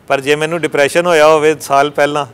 ਪਰ ਜੇ ਮੈਨੂੰ ਡਿਪਰੈਸ਼ਨ ਹੋਇਆ ਹੋਵੇ ਸਾਲ ਪਹਿਲਾਂ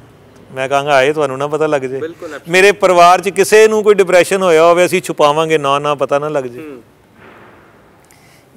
ਮੈਂ ਕਹਾਂਗਾ ਆਏ ਤੁਹਾਨੂੰ ਨਾ ਪਤਾ ਲੱਗ ਜੇ। ਮੇਰੇ ਪਰਿਵਾਰ 'ਚ ਕਿਸੇ ਨੂੰ ਕੋਈ ਡਿਪਰੈਸ਼ਨ ਹੋਇਆ ਹੋਵੇ ਅਸੀਂ ਛੁਪਾਵਾਂਗੇ ਨਾ ਨਾ ਪਤਾ ਨਾ ਲੱਗ ਜੇ।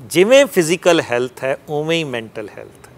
ਜਿਵੇਂ ਫਿਜ਼ੀਕਲ ਹੈਲਥ ਹੈ ਉਵੇਂ ਹੀ ਮੈਂਟਲ ਹੈਲਥ ਹੈ।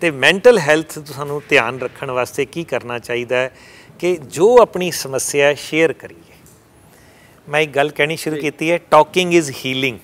ਤੇ ਮੈਂਟਲ ਹੈਲਥ ਸਾਨੂੰ ਧਿਆਨ ਰੱਖਣ ਵਾਸਤੇ ਕੀ ਕਰਨਾ ਚਾਹੀਦਾ ਹੈ? ਕਿ ਜੋ ਆਪਣੀ ਸਮੱਸਿਆ ਸ਼ੇਅਰ ਕਰੀਏ। ਮੈਂ ਇੱਕ ਗੱਲ ਕਹਿਣੀ ਸ਼ੁਰੂ ਕੀਤੀ ਹੈ talking is healing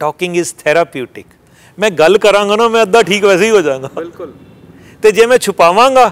talking is therapeutic ਮੈਂ ਗੱਲ ਕਰਾਂਗਾ ਨਾ ਮੈਂ ਅੱਧਾ ਠੀਕ ਵੈਸੇ ਹੀ ਹੋ ਜਾਵਾਂਗਾ। ਬਿਲਕੁਲ। ਤੇ ਜੇ ਮੈਂ ਛੁਪਾਵਾਂਗਾ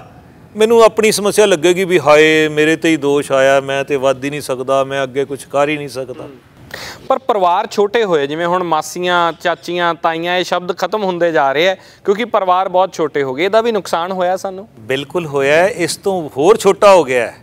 ਮੈਨੂੰ ਆਪਣੀ ਸਮੱਸਿਆ ਲੱਗੇਗੀ ਵੀ ਹਾਏ ਮੇਰੇ ਤੇ ਹੀ ਦੋਸ਼ ਆਇਆ ਮੈਂ ਤੇ ਵੱਧ ਹੀ ਨਹੀਂ ਸਕਦਾ ਮੈਂ ਅੱਗੇ ਕੁਝ ਕਰ ਹੀ ਨਹੀਂ ਸਕਦਾ। ਪਰ ਪਰਿਵਾਰ ਛੋਟੇ ਹੋਏ ਜਿਵੇਂ ਹੁਣ ਮਾਸੀਆਂ ਚਾਚੀਆਂ ਤਾਈਆਂ ਇਹ ਸ਼ਬਦ ਖਤਮ ਹੁੰਦੇ ਜਾ ਰਹੇ ਆ ਕਿਉਂਕਿ ਪਰਿਵਾਰ ਬਹੁਤ ਛੋਟੇ ਹੋ ਗਏ ਇਹਦਾ ਵੀ ਨੁਕਸਾਨ ਹੋਇਆ ਸਾਨੂੰ? ਬਿਲਕੁਲ ਹੋਇਆ। ਇਸ ਤੋਂ ਹੋਰ ਛੋਟਾ ਹੋ ਗਿਆ।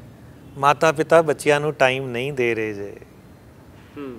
ਮਾਤਾ ਪਿਤਾ ਬੱਚਿਆਂ ਨੂੰ ਟਾਈਮ ਨਹੀਂ ਦੇ ਰਹੇ ਜੇ। ਹੂੰ।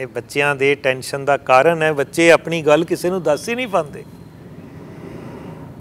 ਇਹ ਬੱਚਿਆਂ ਦੇ ਟੈਨਸ਼ਨ ਦਾ ਕਾਰਨ ਹੈ ਬੱਚੇ ਆਪਣੀ ਗੱਲ ਕਿਸੇ ਨੂੰ ਦੱਸ ਹੀ ਨਹੀਂ ਪਾਉਂਦੇ।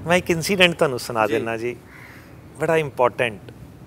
ਮੈਂ ਇੱਕ ਇਨਸੀਡੈਂਟ ਤੁਹਾਨੂੰ ਸੁਣਾ ਦਿੰਦਾ ਜੀ। ਬੜਾ ਇੰਪੋਰਟੈਂਟ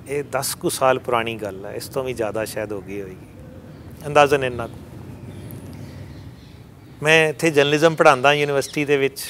ਇਹ 10 ਕੁ ਸਾਲ ਪੁਰਾਣੀ ਗੱਲ ਹੈ ਇਸ ਤੋਂ ਵੀ ਜ਼ਿਆਦਾ ਸ਼ਾਇਦ ਹੋ ਗਈ ਹੋਏਗੀ। ਅੰਦਾਜ਼ਨ ਇੰਨਾ ਕੁ। ਮੈਂ ਇੱਥੇ ਜਰਨਲਿਜ਼ਮ ਪੜ੍ਹਾਉਂਦਾ ਯੂਨੀਵਰਸਿਟੀ ਦੇ ਵਿੱਚ।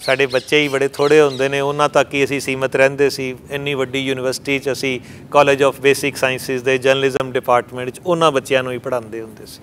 ਸਾਡੇ ਬੱਚੇ ਹੀ ਬੜੇ ਥੋੜੇ ਹੁੰਦੇ ਨੇ, ਉਹਨਾਂ ਤੱਕ ਹੀ ਅਸੀਂ ਸੀਮਤ ਰਹਿੰਦੇ ਸੀ। ਇੰਨੀ ਵੱਡੀ ਯੂਨੀਵਰਸਿਟੀ 'ਚ ਅਸੀਂ ਕਾਲਜ ਆਫ ਬੇਸਿਕ ਸਾਇੰਸਿਸ ਦੇ ਜਰਨਲਿਜ਼ਮ ਡਿਪਾਰਟਮੈਂਟ 'ਚ ਉਹਨਾਂ ਬੱਚਿਆਂ ਨੂੰ ਹੀ ਪੜ੍ਹਾਉਂਦੇ ਹੁੰਦੇ ਸੀ।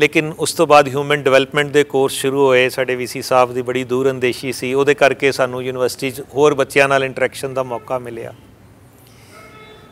ਲੇਕਿਨ ਉਸ ਤੋਂ ਬਾਅਦ ਹਿਊਮਨ ਡਿਵੈਲਪਮੈਂਟ ਦੇ ਕੋਰਸ ਸ਼ੁਰੂ ਹੋਏ। ਸਾਡੇ ਵੀਸੀ ਸਾਹਿਬ ਦੀ ਬੜੀ ਦੂਰ ਅੰਦੇਸ਼ੀ ਸੀ। ਉਹਦੇ ਕਰਕੇ ਸਾਨੂੰ ਯੂਨੀਵਰਸਿਟੀ 'ਚ ਹੋਰ ਬੱਚਿਆਂ ਨਾਲ ਇੰਟਰੈਕਸ਼ਨ ਦਾ ਮੌਕਾ ਮਿਲਿਆ।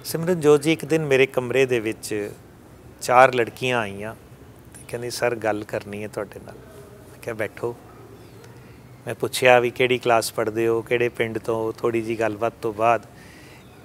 ਸਿਮਰਨ ਜੋਤ ਜੀ, ਇੱਕ ਦਿਨ ਮੇਰੇ ਕਮਰੇ ਦੇ ਵਿੱਚ ਚਾਰ ਲੜਕੀਆਂ ਆਈਆਂ ਤੇ ਕਹਿੰਦੀ ਸਰ ਗੱਲ ਕਰਨੀ ਹੈ ਤੁਹਾਡੇ ਨਾਲ। ਮੈਂ ਕਿਹਾ ਬੈਠੋ। ਮੈਂ ਪੁੱਛਿਆ ਵੀ ਕਿਹੜੀ ਕਲਾਸ ਪੜ੍ਹਦੇ ਹੋ ਕਿਹੜੇ ਪਿੰਡ ਤੋਂ ਥੋੜੀ ਜੀ ਗੱਲਬਾਤ ਤੋਂ ਬਾਅਦ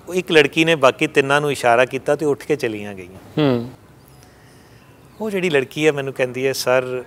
ਉਹ ਇੱਕ ਲੜਕੀ ਨੇ ਬਾਕੀ ਤਿੰਨਾਂ ਨੂੰ ਇਸ਼ਾਰਾ ਕੀਤਾ ਤੇ ਉੱਠ ਕੇ ਚਲੀਆਂ ਗਈਆਂ। ਹੂੰ। ਉਹ ਜਿਹੜੀ ਲੜਕੀ ਹੈ ਮੈਨੂੰ ਕਹਿੰਦੀ ਹੈ ਸਰ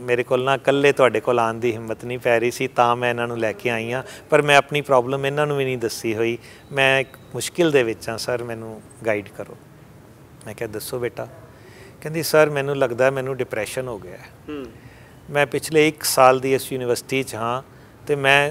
ਮੇਰੇ ਕੋਲ ਨਾ ਇਕੱਲੇ ਤੁਹਾਡੇ ਕੋਲ ਆਉਣ ਦੀ ਹਿੰਮਤ ਨਹੀਂ ਪੈ ਰਹੀ ਸੀ ਤਾਂ ਮੈਂ ਇਹਨਾਂ ਨੂੰ ਲੈ ਕੇ ਆਈ ਹਾਂ ਪਰ ਮੈਂ ਆਪਣੀ ਪ੍ਰੋਬਲਮ ਇਹਨਾਂ ਨੂੰ ਵੀ ਨਹੀਂ ਦੱਸੀ ਹੋਈ। ਮੈਂ ਇੱਕ ਮੁਸ਼ਕਿਲ ਦੇ ਵਿੱਚ ਹਾਂ ਸਰ ਮੈਨੂੰ ਗਾਈਡ ਕਰੋ। ਮੈਂ ਕਿਹਾ ਦੱਸੋ ਬੇਟਾ। ਕਹਿੰਦੀ ਸਰ ਮੈਨੂੰ ਲੱਗਦਾ ਮੈਨੂੰ ਡਿਪਰੈਸ਼ਨ ਹੋ ਗਿਆ ਹੈ। ਮੈਂ ਪਿਛਲੇ 1 ਸਾਲ ਦੀ ਇਸ ਯੂਨੀਵਰਸਿਟੀ 'ਚ ਹਾਂ ਤੇ ਮੈਂ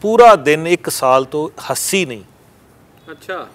ਪੂਰਾ ਦਿਨ 1 ਸਾਲ ਤੋਂ ਹੱਸੀ ਨਹੀਂ। ਅੱਛਾ।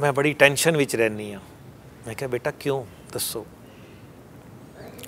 ਮੈਂ ਬੜੀ ਟੈਨਸ਼ਨ ਵਿੱਚ ਰਹਿੰਦੀ ਹਾਂ। ਮੈਂ ਕਿਹਾ ਬੇਟਾ ਕਿਉਂ? ਦੱਸੋ।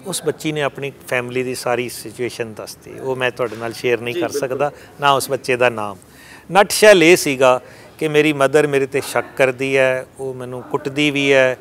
ਉਸ ਬੱਚੀ ਨੇ ਆਪਣੀ ਫੈਮਿਲੀ ਦੀ ਸਾਰੀ ਸਿਚੁਏਸ਼ਨ ਦੱਸਤੀ। ਉਹ ਮੈਂ ਤੁਹਾਡੇ ਨਾਲ ਸ਼ੇਅਰ ਨਹੀਂ ਕਰ ਸਕਦਾ ਨਾ ਉਸ ਬੱਚੇ ਦਾ ਨਾਮ। ਨਟਸ਼ੈਲ ਇਹ ਸੀਗਾ ਕਿ ਮੇਰੀ ਮਦਰ ਮੇਰੇ ਤੇ ਸ਼ੱਕ ਕਰਦੀ ਹੈ ਉਹ ਮੈਨੂੰ ਕੁੱਟਦੀ ਵੀ ਹੈ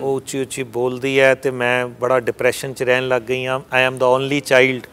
ਉਹ ਉੱਚੀ ਉੱਚੀ ਬੋਲਦੀ ਹੈ ਤੇ ਮੈਂ ਬੜਾ ਡਿਪਰੈਸ਼ਨ 'ਚ ਰਹਿਣ ਲੱਗ ਗਈ ਹਾਂ। I am the only child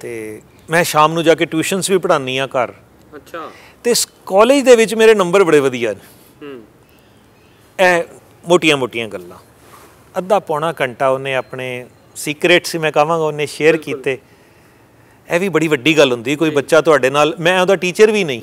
ਤੇ ਮੈਂ ਸ਼ਾਮ ਨੂੰ ਜਾ ਕੇ ਟਿਊਸ਼ਨਸ ਵੀ ਪੜ੍ਹਾਉਂਦੀ ਆ ਘਰ। ਅੱਛਾ। ਤੇ ਇਸ ਕਾਲਜ ਦੇ ਵਿੱਚ ਮੇਰੇ ਨੰਬਰ ਬੜੇ ਵਧੀਆ ਨੇ। ਹੂੰ। ਇਹ ਮੋਟੀਆਂ-ਮੋਟੀਆਂ ਗੱਲਾਂ। ਅੱਧਾ ਪੌਣਾ ਘੰਟਾ ਉਹਨੇ ਆਪਣੇ ਸੀਕ੍ਰੇਟ ਸੀ ਮੈਂ ਕਹਾਂਗਾ ਉਹਨੇ ਸ਼ੇਅਰ ਕੀਤੇ। ਇਹ ਵੀ ਬੜੀ ਵੱਡੀ ਗੱਲ ਹੁੰਦੀ ਕੋਈ ਬੱਚਾ ਤੁਹਾਡੇ ਨਾਲ ਮੈਂ ਉਹਦਾ ਟੀਚਰ ਵੀ ਨਹੀਂ।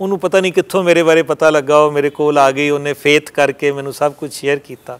ਉਹਨੂੰ ਪਤਾ ਨਹੀਂ ਕਿੱਥੋਂ ਮੇਰੇ ਬਾਰੇ ਪਤਾ ਲੱਗਾ ਉਹ ਮੇਰੇ ਕੋਲ ਆ ਗਈ ਉਹਨੇ ਫੇਥ ਕਰਕੇ ਮੈਨੂੰ ਸਭ ਕੁਝ ਸ਼ੇਅਰ ਕੀਤਾ।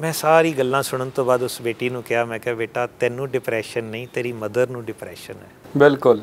ਮੈਂ ਸਾਰੀ ਗੱਲਾਂ ਸੁਣਨ ਤੋਂ ਬਾਅਦ ਉਸ ਬੇਟੀ ਨੂੰ ਕਿਹਾ ਮੈਂ ਕਿਹਾ ਬੇਟਾ ਤੈਨੂੰ ਡਿਪਰੈਸ਼ਨ ਨਹੀਂ ਤੇਰੀ ਮਦਰ ਨੂੰ ਡਿਪਰੈਸ਼ਨ ਹੈ। ਬਿਲਕੁਲ।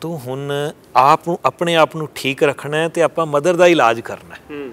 ਤੂੰ ਹੁਣ ਆਪ ਨੂੰ ਆਪਣੇ ਆਪ ਨੂੰ ਠੀਕ ਰੱਖਣਾ ਹੈ ਤੇ ਆਪਾਂ ਮਦਰ ਦਾ ਇਲਾਜ ਕਰਨਾ ਹੈ।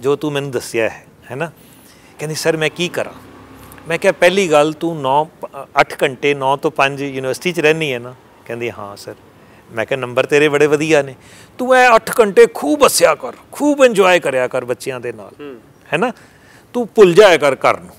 ਜੋ ਤੂੰ ਮੈਨੂੰ ਦੱਸਿਆ ਹੈ ਹੈਨਾ ਕਹਿੰਦੀ ਸਰ ਮੈਂ ਕੀ ਕਰਾਂ? ਮੈਂ ਕਿਹਾ ਪਹਿਲੀ ਗੱਲ ਤੂੰ 9 8 ਘੰਟੇ 9 ਤੋਂ 5 ਯੂਨੀਵਰਸਿਟੀ 'ਚ ਰਹਿਣੀ ਹੈ ਨਾ? ਕਹਿੰਦੀ ਹਾਂ ਸਰ। ਮੈਂ ਕਿਹਾ ਨੰਬਰ ਤੇਰੇ ਬੜੇ ਵਧੀਆ ਨੇ। ਤੂੰ ਇਹ 8 ਘੰਟੇ ਖੂਬ ਹੱਸਿਆ ਕਰ ਖੂਬ ਇੰਜੋਏ ਕਰਿਆ ਕਰ ਬੱਚਿਆਂ ਦੇ ਨਾਲ ਹੈਨਾ ਤੂੰ ਭੁੱਲ ਜਾਇਆ ਕਰ ਘਰ ਨੂੰ।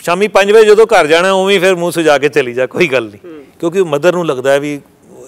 ਸ਼ਾਮੀ 5 ਵਜੇ ਜਦੋਂ ਘਰ ਜਾਣਾ ਉਵੇਂ ਹੀ ਫਿਰ ਮੂੰਹ ਸੁਜਾ ਕੇ ਚਲੀ ਜਾ ਕੋਈ ਗੱਲ ਨਹੀਂ। ਕਿਉਂਕਿ ਮਦਰ ਨੂੰ ਲੱਗਦਾ ਹੈ ਵੀ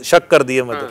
ਸ਼ੱਕ ਕਰਦੀ ਹੈ ਮਦਰ।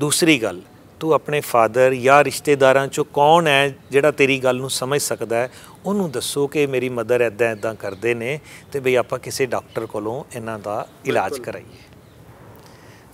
ਦੂਸਰੀ ਗੱਲ ਤੂੰ ਆਪਣੇ ਫਾਦਰ ਜਾਂ ਰਿਸ਼ਤੇਦਾਰਾਂ ਚੋਂ ਕੌਣ ਹੈ ਜਿਹੜਾ ਤੇਰੀ ਗੱਲ ਨੂੰ ਸਮਝ ਸਕਦਾ ਹੈ? ਉਹਨੂੰ ਦੱਸੋ ਕਿ ਮੇਰੀ ਮਦਰ ਐਦਾਂ ਐਦਾਂ ਕਰਦੇ ਨੇ ਤੇ ਬਈ ਆਪਾਂ ਕਿਸੇ ਡਾਕਟਰ ਕੋਲੋਂ ਇਹਨਾਂ ਦਾ ਇਲਾਜ ਕਰਾਈਏ।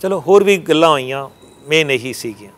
ਚਲੋ ਹੋਰ ਵੀ ਗੱਲਾਂ ਹੋਈਆਂ ਮੇਨ ਇਹੀ ਸੀਗੀਆਂ।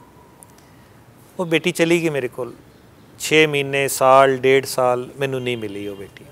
ਉਹ ਬੇਟੀ ਚਲੀ ਗਈ ਮੇਰੇ ਕੋਲ। 6 ਮਹੀਨੇ ਸਾਲ ਡੇਢ ਸਾਲ ਮੈਨੂੰ ਨਹੀਂ ਮਿਲੀ ਉਹ ਬੇਟੀ।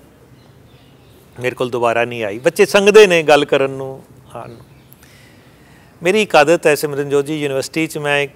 ਮੇਰੇ ਕੋਲ ਦੁਬਾਰਾ ਨਹੀਂ ਆਈ। ਬੱਚੇ ਸੰਗਦੇ ਨੇ ਗੱਲ ਕਰਨ ਨੂੰ ਹਾਂ। ਮੇਰੀ ਇੱਕ ਆਦਤ ਹੈ ਸਿਮਰਨਜੋਤ ਜੀ ਯੂਨੀਵਰਸਿਟੀ 'ਚ ਮੈਂ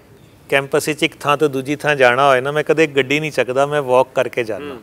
ਕੈਂਪਸ ਵਿੱਚ ਇੱਕ ਥਾਂ ਤੋਂ ਦੂਜੀ ਥਾਂ ਜਾਣਾ ਹੋਏ ਨਾ ਮੈਂ ਕਦੇ ਗੱਡੀ ਨਹੀਂ ਚੱਕਦਾ ਮੈਂ ਵਾਕ ਕਰਕੇ ਜਾਂਦਾ।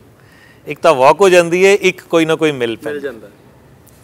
ਇੱਕ ਤਾਂ ਵਾਕ ਹੋ ਜਾਂਦੀ ਹੈ ਇੱਕ ਕੋਈ ਨਾ ਕੋਈ ਮਿਲ ਪੈਂਦਾ। ਜਾਂਦਾ।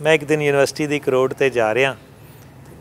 ਮੈਂ ਇੱਕ ਦਿਨ ਯੂਨੀਵਰਸਿਟੀ ਦੀ ਇੱਕ ਰੋਡ ਤੇ ਜਾ ਰਿਹਾ।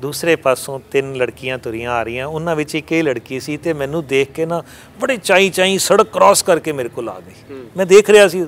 ਦੂਸਰੇ ਪਾਸੋਂ ਤਿੰਨ ਲੜਕੀਆਂ ਤੁਰੀਆਂ ਆ ਰਹੀਆਂ ਉਹਨਾਂ ਵਿੱਚ ਇੱਕ ਇਹ ਲੜਕੀ ਸੀ ਤੇ ਮੈਨੂੰ ਦੇਖ ਕੇ ਨਾ ਬੜੇ ਚਾਈ ਚਾਈ ਸੜਕ ਕ੍ਰਾਸ ਕਰਕੇ ਮੇਰੇ ਕੋਲ ਆ ਗਈ। ਮੈਂ ਦੇਖ ਰਿਹਾ ਸੀ।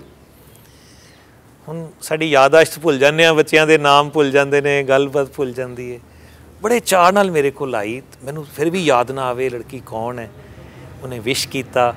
ਹੁਣ ਸਾਡੀ ਯਾਦਾਸ਼ਤ ਭੁੱਲ ਜਾਂਦੇ ਆ ਬੱਚਿਆਂ ਦੇ ਨਾਮ ਭੁੱਲ ਜਾਂਦੇ ਨੇ ਗੱਲਬਾਤ ਭੁੱਲ ਜਾਂਦੀ ਹੈ ਬੜੇ ਚਾਅ ਨਾਲ ਮੇਰੇ ਕੋਲ ਆਈ। ਮੈਨੂੰ ਫਿਰ ਵੀ ਯਾਦ ਨਾ ਆਵੇ ਲੜਕੀ ਕੌਣ ਹੈ। ਉਹਨੇ ਵਿਸ਼ ਕੀਤਾ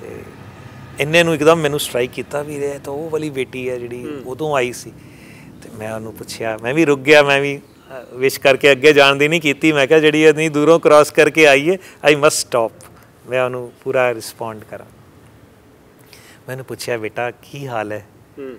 ਤੇ ਇੰਨੇ ਨੂੰ ਇੱਕਦਮ ਮੈਨੂੰ ਸਟ੍ਰਾਈਕ ਕੀਤਾ ਵੀ ਇਹ ਤਾਂ ਉਹ ਵਾਲੀ ਬੇਟੀ ਹੈ ਜਿਹੜੀ ਉਦੋਂ ਆਈ ਸੀ। ਤੇ ਮੈਂ ਉਹਨੂੰ ਪੁੱਛਿਆ ਮੈਂ ਵੀ ਰੁਕ ਗਿਆ ਮੈਂ ਵੀ ਵਿਸ਼ ਕਰਕੇ ਅੱਗੇ ਜਾਣ ਦੀ ਨਹੀਂ ਕੀਤੀ। ਮੈਂ ਕਿਹਾ ਜਿਹੜੀ ਇਤਨੀ ਦੂਰੋਂ ਕ੍ਰਾਸ ਕਰਕੇ ਆਈ ਹੈ ਆਈ ਮਸਟ ਸਟਾਪ ਮੈਂ ਉਹਨੂੰ ਪੂਰਾ ਰਿਸਪੌਂਡ ਕਰਾਂ। ਮੈਨੂੰ ਪੁੱਛਿਆ ਬੇਟਾ ਕੀ ਹਾਲ ਹੈ? ਹੂੰ।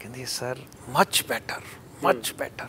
ਕਹਿੰਦੀ sir much better much better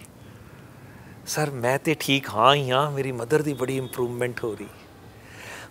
sir ਮੈਂ ਤੇ ਠੀਕ ਹਾਂ ਹੀ ਹਾਂ ਮੇਰੀ ਮਦਰ ਦੀ ਬੜੀ ਇੰਪਰੂਵਮੈਂਟ ਹੋ ਰਹੀ।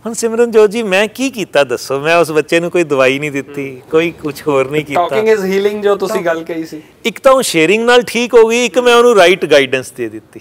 ਹੁਣ ਸਿਮਰਨਜੋਤ ਜੀ ਮੈਂ ਕੀ ਕੀਤਾ ਦੱਸੋ? ਮੈਂ ਉਸ ਬੱਚੇ ਨੂੰ ਕੋਈ ਦਵਾਈ ਨਹੀਂ ਦਿੱਤੀ ਕੋਈ ਕੁਝ ਹੋਰ ਨਹੀਂ ਕੀਤਾ। ਟਾਕਿੰਗ ਇਜ਼ ਹੀਲਿੰਗ ਜੋ ਤੁਸੀਂ ਗੱਲ ਕਹੀ ਸੀ। ਇੱਕ ਤਾਂ ਉਹ ਸ਼ੇਅਰਿੰਗ ਨਾਲ ਠੀਕ ਹੋ ਗਈ ਇੱਕ ਮੈਂ ਉਹਨੂੰ ਰਾਈਟ ਗਾਈਡੈਂਸ ਦੇ ਦਿੱਤੀ।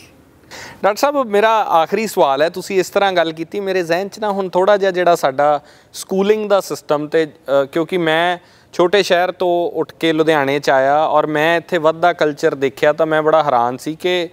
ਡਾਕਟਰ ਸਾਹਿਬ ਮੇਰਾ ਆਖਰੀ ਸਵਾਲ ਹੈ ਤੁਸੀਂ ਇਸ ਤਰ੍ਹਾਂ ਗੱਲ ਕੀਤੀ ਮੇਰੇ ਜ਼ਿਹਨ 'ਚ ਨਾ ਹੁਣ ਥੋੜਾ ਜਿਹਾ ਜਿਹੜਾ ਸਾਡਾ ਸਕੂਲਿੰਗ ਦਾ ਸਿਸਟਮ ਤੇ ਕਿਉਂਕਿ ਮੈਂ ਛੋਟੇ ਸ਼ਹਿਰ ਤੋਂ ਉੱਠ ਕੇ ਲੁਧਿਆਣੇ 'ਚ ਆਇਆ ਔਰ ਮੈਂ ਇੱਥੇ ਵੱਧਦਾ ਕਲਚਰ ਦੇਖਿਆ ਤਾਂ ਮੈਂ ਬੜਾ ਹੈਰਾਨ ਸੀ ਕਿ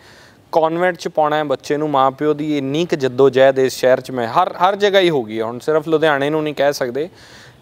ਕਨਵੈਂਟ 'ਚ ਪਾਉਣਾ ਹੈ ਬੱਚੇ ਨੂੰ ਮਾਪਿਓ ਦੀ ਇੰਨੀ ਕੁ ਜਹਿਦ ਇਸ ਸ਼ਹਿਰ 'ਚ ਮੈਂ ਹਰ ਹਰ ਜਗ੍ਹਾ ਹੀ ਹੋ ਗਈ ਹੈ ਹੁਣ ਸਿਰਫ ਲੁਧਿਆਣੇ ਨੂੰ ਨਹੀਂ ਕਹਿ ਸਕਦੇ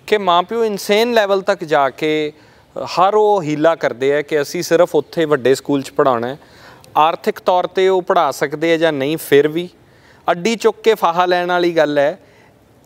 ਕਿ ਮਾਪਿਓ ਇਨਸੇਨ ਲੈਵਲ ਤੱਕ ਜਾ ਕੇ, ਹਰ ਉਹ ਹੀਲਾ ਕਰਦੇ ਆ ਕਿ ਅਸੀਂ ਸਿਰਫ ਉੱਥੇ ਵੱਡੇ ਸਕੂਲ 'ਚ ਪੜਾਉਣਾ ਹੈ। ਆਰਥਿਕ ਤੌਰ ਤੇ ਉਹ ਪੜਾ ਸਕਦੇ ਆ ਜਾਂ ਨਹੀਂ, ਫਿਰ ਵੀ। ਅੱਡੀ ਚੁੱਕ ਕੇ ਫਾਹਾ ਲੈਣ ਵਾਲੀ ਗੱਲ ਹੈ।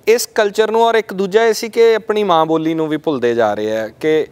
ਇਸ ਕਲਚਰ ਨੂੰ ਔਰ ਇੱਕ ਦੂਜਾ ਇਹ ਸੀ ਕਿ ਆਪਣੀ ਮਾਂ ਬੋਲੀ ਨੂੰ ਵੀ ਭੁੱਲਦੇ ਜਾ ਰਹੇ ਆ ਕਿ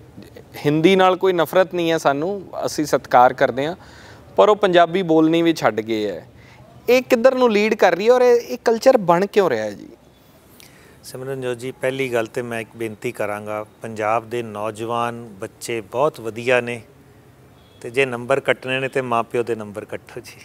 ਹਿੰਦੀ ਨਾਲ ਕੋਈ ਨਫ਼ਰਤ ਨਹੀਂ ਹੈ ਸਾਨੂੰ, ਅਸੀਂ ਸਤਿਕਾਰ ਕਰਦੇ ਆ ਪਰ ਉਹ ਪੰਜਾਬੀ ਬੋਲਣੀ ਵੀ ਛੱਡ ਗਏ ਹੈ ਇਹ ਕਿੱਧਰ ਨੂੰ ਲੀਡ ਕਰ ਰਹੀ ਹੈ ਔਰ ਇਹ ਇਹ ਕਲਚਰ ਬਣ ਕਿਉਂ ਰਿਹਾ ਹੈ ਜੀ? ਸਿਮਰਨਜੋਤ ਜੀ, ਪਹਿਲੀ ਗੱਲ ਤੇ ਮੈਂ ਇੱਕ ਬੇਨਤੀ ਕਰਾਂਗਾ, ਪੰਜਾਬ ਦੇ ਨੌਜਵਾਨ ਬੱਚੇ ਬਹੁਤ ਵਧੀਆ ਨੇ ਤੇ ਜੇ ਨੰਬਰ ਕੱਟਣੇ ਨੇ ਤੇ ਮਾਪਿਓ ਦੇ ਨੰਬਰ ਕੱਟੋ ਜੀ।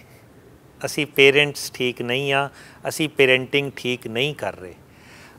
ਅਸੀਂ ਪੇਰੈਂਟਸ ਠੀਕ ਨਹੀਂ ਆ, ਅਸੀਂ ਪੇਰੈਂਟਿੰਗ ਠੀਕ ਨਹੀਂ ਕਰ ਰਹੇ।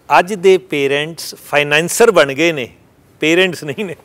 ਅੱਜ ਦੇ ਪੇਰੈਂਟਸ ਫਾਈਨੈਂਸਰ ਬਣ ਗਏ ਨੇ ਪੇਰੈਂਟਸ ਨਹੀਂ ਨੇ।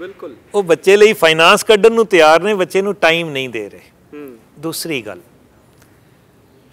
ਬਿਲਕੁਲ। ਉਹ ਬੱਚੇ ਲਈ ਫਾਈਨਾਂਸ ਕੱਢਣ ਨੂੰ ਤਿਆਰ ਨੇ ਬੱਚੇ ਨੂੰ ਟਾਈਮ ਨਹੀਂ ਦੇ ਰਹੇ। ਹੂੰ। ਦੂਸਰੀ ਗੱਲ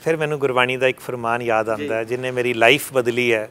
ਫਿਰ ਮੈਨੂੰ ਗੁਰਬਾਣੀ ਦਾ ਇੱਕ ਫਰਮਾਨ ਯਾਦ ਆਉਂਦਾ ਹੈ ਜਿਨੇ ਮੇਰੀ ਲਾਈਫ ਬਦਲੀ ਹੈ।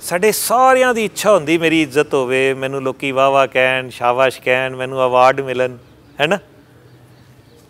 ਸਾਡੇ ਸਾਰਿਆਂ ਦੀ ਇੱਛਾ ਹੁੰਦੀ ਮੇਰੀ ਇੱਜ਼ਤ ਹੋਵੇ ਮੈਨੂੰ ਲੋਕੀ ਵਾਹ ਵਾਹ ਕਹਿਣ ਸ਼ਾਬਾਸ਼ ਕਹਿਣ ਮੈਨੂੰ ਅਵਾਰਡ ਮਿਲਣ ਹੈਨਾ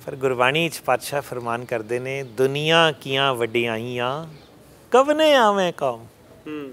ਪਰ ਗੁਰਬਾਣੀ ਚ ਪਾਤਸ਼ਾਹ ਫਰਮਾਨ ਕਰਦੇ ਨੇ ਦੁਨੀਆ ਕੀਆਂ ਵਡਿਆਈਆਂ ਕਵਨੇ ਆਵੇਂ ਕੰਮ ਹੂੰ।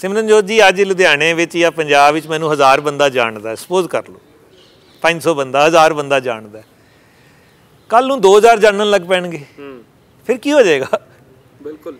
ਸਿਮਰਨਜੋਤ ਜੀ ਅੱਜ ਲੁਧਿਆਣੇ ਵਿੱਚ ਜਾਂ ਪੰਜਾਬ ਵਿੱਚ ਮੈਨੂੰ ਹਜ਼ਾਰ ਬੰਦਾ ਜਾਣਦਾ ਸਪੋਜ਼ ਕਰ ਲਓ। 500 ਬੰਦਾ ਹਜ਼ਾਰ ਬੰਦਾ ਜਾਣਦਾ। ਕੱਲ ਨੂੰ 2000 ਜਾਣਨ ਲੱਗ ਪੈਣਗੇ। ਹੂੰ। ਫਿਰ ਕੀ ਹੋ ਜਾਏਗਾ? ਬਿਲਕੁਲ।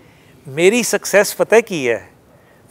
ਮੇਰੀ ਸਕਸੈਸ ਪਤਾ ਕੀ ਹੈ?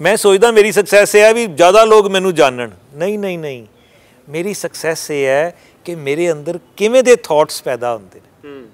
ਮੈਂ ਸੋਚਦਾ ਮੇਰੀ ਸਕਸੈਸ ਇਹ ਹੈ ਵੀ ਜ਼ਿਆਦਾ ਲੋਕ ਮੈਨੂੰ ਜਾਣਨ। ਨਹੀਂ ਨਹੀਂ ਨਹੀਂ। ਮੇਰੀ ਸਕਸੈਸ ਇਹ ਹੈ ਕਿ ਮੇਰੇ ਅੰਦਰ ਕਿਵੇਂ ਦੇ ਥਾਟਸ ਪੈਦਾ ਹੁੰਦੇ ਨੇ। ਹੂੰ।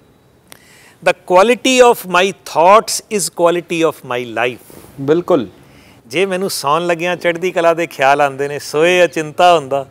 The quality of my thoughts is quality of my life ਬਿਲਕੁਲ। ਜੇ ਮੈਨੂੰ ਸੌਣ ਲੱਗਿਆਂ ਚੜ੍ਹਦੀ ਕਲਾ ਦੇ ਖਿਆਲ ਆਉਂਦੇ ਨੇ, ਸੋਏ ਅਚਿੰਤਾ ਹੁੰਦਾ।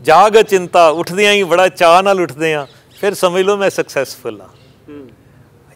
ਜਾਗ ਅਚਿੰਤਾ, ਉੱਠਦਿਆਂ ਹੀ ਬੜਾ ਚਾਹ ਨਾਲ ਉੱਠਦੇ ਆ, ਫਿਰ ਸਮਝ ਲਓ ਮੈਂ ਸਕਸੈਸਫੁਲ ਆ।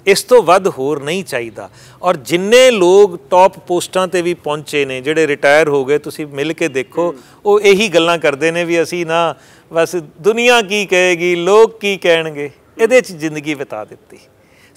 ਇਸ ਤੋਂ ਵੱਧ ਹੋਰ ਨਹੀਂ ਚਾਹੀਦਾ। ਔਰ ਜਿੰਨੇ ਲੋਕ ਟੌਪ ਪੋਸਟਾਂ ਤੇ ਵੀ ਪਹੁੰਚੇ ਨੇ, ਜਿਹੜੇ ਰਿਟਾਇਰ ਹੋ ਗਏ, ਤੁਸੀਂ ਮਿਲ ਕੇ ਦੇਖੋ, ਉਹ ਇਹੀ ਗੱਲਾਂ ਕਰਦੇ ਨੇ ਵੀ ਅਸੀਂ ਨਾ ਬਸ ਦੁਨੀਆ ਕੀ ਕਹੇਗੀ, ਲੋਕ ਕੀ ਕਹਿਣਗੇ, ਇਹਦੇ 'ਚ ਜ਼ਿੰਦਗੀ ਬਿਤਾ ਦਿੱਤੀ।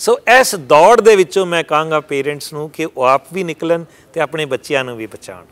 ਸੋ ਇਸ ਦੌੜ ਦੇ ਵਿੱਚੋਂ ਮੈਂ ਕਹਾਂਗਾ ਪੇਰੈਂਟਸ ਨੂੰ ਕਿ ਉਹ ਆਪ ਵੀ ਨਿਕਲਣ ਤੇ ਆਪਣੇ ਬੱਚਿਆਂ ਨੂੰ ਵੀ ਬਚਾਉਣ।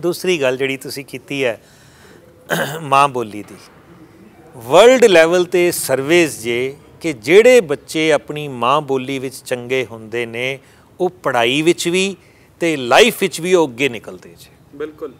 ਦੂਸਰੀ ਗੱਲ ਜਿਹੜੀ ਤੁਸੀਂ ਕੀਤੀ ਹੈ ਮਾਂ ਬੋਲੀ ਦੀ। ਵਰਲਡ ਲੈਵਲ ਤੇ ਸਰਵੇਸ ਜੇ ਕਿ ਜਿਹੜੇ ਬੱਚੇ ਆਪਣੀ ਮਾਂ ਬੋਲੀ ਵਿੱਚ ਚੰਗੇ ਹੁੰਦੇ ਨੇ ਉਹ ਪੜ੍ਹਾਈ ਵਿੱਚ ਵੀ ਤੇ ਲਾਈਫ ਵਿੱਚ ਵੀ ਉਹ ਅੱਗੇ ਨਿਕਲਦੇ ਜੇ। ਬਿਲਕੁਲ।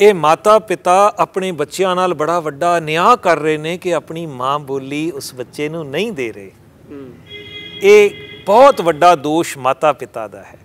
ਇਹ ਮਾਤਾ ਪਿਤਾ ਆਪਣੇ ਬੱਚਿਆਂ ਨਾਲ ਬੜਾ ਵੱਡਾ ਨਿਆਂ ਕਰ ਰਹੇ ਨੇ ਕਿ ਆਪਣੀ ਮਾਂ ਬੋਲੀ ਉਸ ਬੱਚੇ ਨੂੰ ਨਹੀਂ ਦੇ ਰਹੇ। ਹੂੰ। ਇਹ ਬਹੁਤ ਵੱਡਾ ਦੋਸ਼ ਮਾਤਾ ਪਿਤਾ ਦਾ ਹੈ।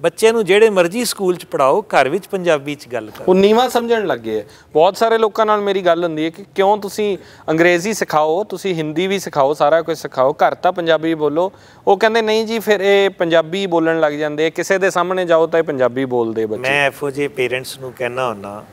ਬੱਚੇ ਨੂੰ ਜਿਹੜੇ ਮਰਜ਼ੀ ਸਕੂਲ 'ਚ ਪੜਾਓ ਘਰ ਵਿੱਚ ਪੰਜਾਬੀ 'ਚ ਗੱਲ ਕਰੋ। ਉਹ ਨੀਵਾ ਸਮਝਣ ਲੱਗੇ ਬਹੁਤ ਸਾਰੇ ਲੋਕਾਂ ਨਾਲ ਮੇਰੀ ਗੱਲ ਹੁੰਦੀ ਹੈ ਕਿ ਕਿਉਂ ਤੁਸੀਂ ਅੰਗਰੇਜ਼ੀ ਸਿਖਾਓ ਤੁਸੀਂ ਹਿੰਦੀ ਵੀ ਸਿਖਾਓ ਸਾਰਾ ਕੁਝ ਸਿਖਾਓ ਘਰ ਤਾਂ ਪੰਜਾਬੀ ਬੋਲੋ। ਉਹ ਕਹਿੰਦੇ ਨਹੀਂ ਜੀ ਫਿਰ ਇਹ ਪੰਜਾਬੀ ਬੋਲਣ ਲੱਗ ਜਾਂਦੇ ਕਿਸੇ ਦੇ ਸਾਹਮਣੇ ਜਾਓ ਤਾਂ ਇਹ ਪੰਜਾਬੀ ਬੋਲਦੇ ਬੱਚੇ। ਮੈਂ ਇਹੋ ਜਿਹੇ ਪੇਰੈਂਟਸ ਨੂੰ ਕਹਿਣਾ ਹੁੰਨਾ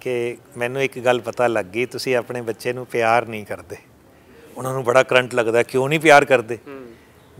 ਕਿ ਮੈਨੂੰ ਇੱਕ ਗੱਲ ਪਤਾ ਲੱਗ ਗਈ ਤੁਸੀਂ ਆਪਣੇ ਬੱਚੇ ਨੂੰ ਪਿਆਰ ਨਹੀਂ ਕਰਦੇ। ਉਹਨਾਂ ਨੂੰ ਬੜਾ ਕਰੰਟ ਲੱਗਦਾ ਕਿਉਂ ਨਹੀਂ ਪਿਆਰ ਕਰਦੇ?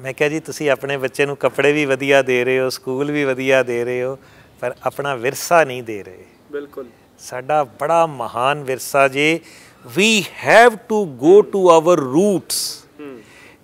ਮੈਂ ਕਿਹਾ ਜੀ ਤੁਸੀਂ ਆਪਣੇ ਬੱਚੇ ਨੂੰ ਕੱਪੜੇ ਵੀ ਵਧੀਆ ਦੇ ਰਹੇ ਹੋ ਸਕੂਲ ਵੀ ਵਧੀਆ ਦੇ ਰਹੇ ਹੋ ਪਰ ਆਪਣਾ ਵਿਰਸਾ ਨਹੀਂ ਦੇ ਰਹੇ। ਬਿਲਕੁਲ। ਸਾਡਾ ਬੜਾ ਮਹਾਨ ਵਿਰਸਾ ਜੇ। We have to go to our roots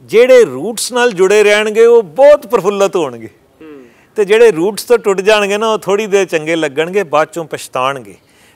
ਜਿਹੜੇ ਰੂਟਸ ਨਾਲ ਜੁੜੇ ਰਹਿਣਗੇ ਉਹ ਬਹੁਤ ਪ੍ਰਫੁੱਲਤ ਹੋਣਗੇ। ਤੇ ਜਿਹੜੇ ਰੂਟਸ ਤੋਂ ਟੁੱਟ ਜਾਣਗੇ ਨਾ ਉਹ ਥੋੜੀ ਦੇਰ ਚੰਗੇ ਲੱਗਣਗੇ ਬਾਅਦ ਚੋਂ ਪਛਤਾਣਗੇ।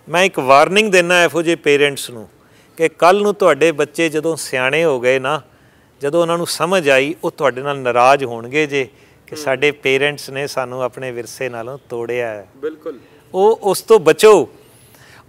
ਮੈਂ ਇੱਕ ਵਾਰਨਿੰਗ ਦੇਣਾ ਇਹੋ ਜਿਹੇ ਪੇਰੈਂਟਸ ਨੂੰ ਕਿ ਕੱਲ ਨੂੰ ਤੁਹਾਡੇ ਬੱਚੇ ਜਦੋਂ ਸਿਆਣੇ ਹੋ ਗਏ ਨਾ ਜਦੋਂ ਉਹਨਾਂ ਨੂੰ ਸਮਝ ਆਈ ਉਹ ਤੁਹਾਡੇ ਨਾਲ ਨਾਰਾਜ਼ ਹੋਣਗੇ ਜੇ ਕਿ ਸਾਡੇ ਪੇਰੈਂਟਸ ਨੇ ਸਾਨੂੰ ਆਪਣੇ ਵਿਰਸੇ ਨਾਲੋਂ ਤੋੜਿਆ ਹੈ। ਬਿਲਕੁਲ। ਉਹ ਉਸ ਤੋਂ ਬਚੋ।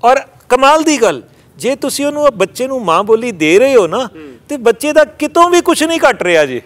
ਔਰ ਕਮਾਲ ਦੀ ਗੱਲ ਜੇ ਤੁਸੀਂ ਉਹਨੂੰ ਬੱਚੇ ਨੂੰ ਮਾਂ ਬੋਲੀ ਦੇ ਰਹੇ ਹੋ ਨਾ ਤੇ ਬੱਚੇ ਦਾ ਕਿਤੋਂ ਵੀ ਕੁਝ ਨਹੀਂ ਘਟ ਰਿਹਾ ਜੀ।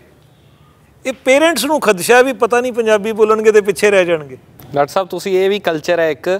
ਇਹ ਪੇਰੈਂਟਸ ਨੂੰ ਖਦਸ਼ਾ ਵੀ ਪਤਾ ਨਹੀਂ ਪੰਜਾਬੀ ਬੋਲਣਗੇ ਤੇ ਪਿੱਛੇ ਰਹਿ ਜਾਣਗੇ। ਡਾਕਟਰ ਸਾਹਿਬ ਤੁਸੀਂ ਇਹ ਵੀ ਕਲਚਰ ਹੈ ਇੱਕ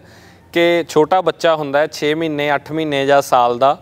ਕਿ ਛੋਟਾ ਬੱਚਾ ਹੁੰਦਾ ਹੈ 6 ਮਹੀਨੇ 8 ਮਹੀਨੇ ਜਾਂ ਸਾਲ ਦਾ।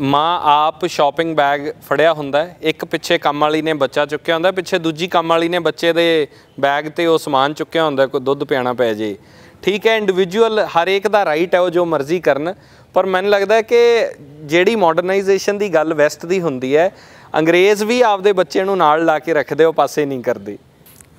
ਮਾਂ ਆਪ ਸ਼ਾਪਿੰਗ ਬੈਗ ਫੜਿਆ ਹੁੰਦਾ ਇੱਕ ਪਿੱਛੇ ਕੰਮ ਵਾਲੀ ਨੇ ਬੱਚਾ ਚੁੱਕਿਆ ਹੁੰਦਾ ਪਿੱਛੇ ਦੂਜੀ ਕੰਮ ਵਾਲੀ ਨੇ ਬੱਚੇ ਦੇ ਬੈਗ ਤੇ ਉਹ ਸਮਾਨ ਚੁੱਕਿਆ ਹੁੰਦਾ ਕੋਈ ਦੁੱਧ ਪਿਆਣਾ ਪੈ ਜੇ। ਠੀਕ ਹੈ ਇੰਡੀਵਿਜੂਅਲ ਹਰ ਇੱਕ ਦਾ ਰਾਈਟ ਹੈ, ਉਹ ਜੋ ਮਰਜ਼ੀ ਕਰਨ। ਪਰ ਮੈਨੂੰ ਲੱਗਦਾ ਕਿ ਜਿਹੜੀ ਮਾਡਰਨਾਈਜੇਸ਼ਨ ਦੀ ਗੱਲ ਵੈਸਟ ਦੀ ਹੁੰਦੀ ਹੈ, ਅੰਗਰੇਜ਼ ਵੀ ਆਪਦੇ ਬੱਚੇ ਨੂੰ ਨਾਲ ਲਾ ਕੇ ਰੱਖਦੇ, ਉਹ ਪਾਸੇ ਨਹੀਂ ਕਰਦੇ।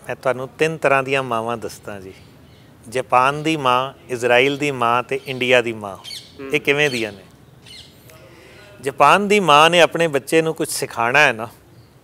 ਮੈਂ ਤੁਹਾਨੂੰ ਤਿੰਨ ਤਰ੍ਹਾਂ ਦੀਆਂ ਮਾਵਾਂ ਦੱਸਦਾ ਜੀ। ਜਾਪਾਨ ਦੀ ਮਾਂ, ਇਜ਼ਰਾਈਲ ਦੀ ਮਾਂ ਤੇ ਇੰਡੀਆ ਦੀ ਮਾਂ। ਇਹ ਕਿਵੇਂ ਦੀਆਂ ਨੇ? ਜਾਪਾਨ ਦੀ ਮਾਂ ਨੇ ਆਪਣੇ ਬੱਚੇ ਨੂੰ ਕੁਝ ਸਿਖਾਣਾ ਹੈ ਨਾ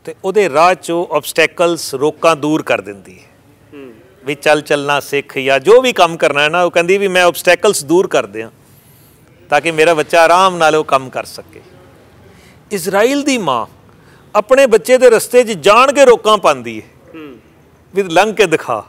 ਤੇ ਉਹਦੇ ਰਾਹ ਚੋਂ ਆਬਸਟੈਕਲਸ ਰੋਕਾਂ ਦੂਰ ਕਰ ਦਿੰਦੀ ਹੈ। ਵੀ ਚੱਲ ਚੱਲਣਾ ਸਿੱਖ ਜਾਂ ਜੋ ਵੀ ਕੰਮ ਕਰਨਾ ਹੈ ਨਾ ਉਹ ਕਹਿੰਦੀ ਵੀ ਮੈਂ ਆਬਸਟੈਕਲਸ ਦੂਰ ਕਰ ਦਿਆਂ ਤਾਂ ਕਿ ਮੇਰਾ ਬੱਚਾ ਆਰਾਮ ਨਾਲ ਉਹ ਕੰਮ ਕਰ ਸਕੇ। ਇਜ਼ਰਾਈਲ ਦੀ ਮਾਂ ਆਪਣੇ ਬੱਚੇ ਦੇ ਰਸਤੇ 'ਚ ਜਾਣ ਕੇ ਰੋਕਾਂ ਪਾਉਂਦੀ ਹੈ। ਵੀ ਲੰਘ ਕੇ ਦਿਖਾ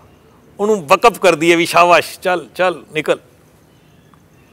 ਉਹਨੂੰ ਵਕਫ ਕਰਦੀ ਹੈ ਵੀ ਸ਼ਾਬਾਸ਼ ਚੱਲ ਚੱਲ ਨਿਕਲ।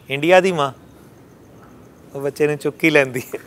ਇੰਡੀਆ ਦੀ ਮਾਂ ਉਹ ਬੱਚੇ ਨੂੰ ਚੁੱਕੀ ਲੈਂਦੀ ਹੈ।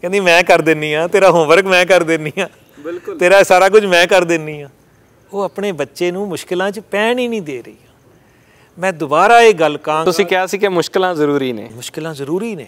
ਕਹਿੰਦੀ ਮੈਂ ਕਰ ਦਿੰਨੀ ਆ ਤੇਰਾ ਹੋਮਵਰਕ ਮੈਂ ਕਰ ਦਿੰਨੀ ਆ। ਬਿਲਕੁਲ। ਤੇਰਾ ਸਾਰਾ ਕੁਝ ਮੈਂ ਕਰ ਦਿੰਨੀ ਆ। ਉਹ ਆਪਣੇ ਬੱਚੇ ਨੂੰ ਮੁਸ਼ਕਲਾਂ 'ਚ ਪੈਣ ਹੀ ਨਹੀਂ ਦੇ ਰਹੀ। ਮੈਂ ਦੁਬਾਰਾ ਇਹ ਗੱਲ ਕਹਾਂਗਾ ਤੁਸੀਂ ਕਿਹਾ ਸੀ ਕਿ ਮੁਸ਼ਕਲਾਂ ਜ਼ਰੂਰੀ ਨੇ। ਮੁਸ਼ਕਲਾਂ ਜ਼ਰੂਰੀ ਨੇ।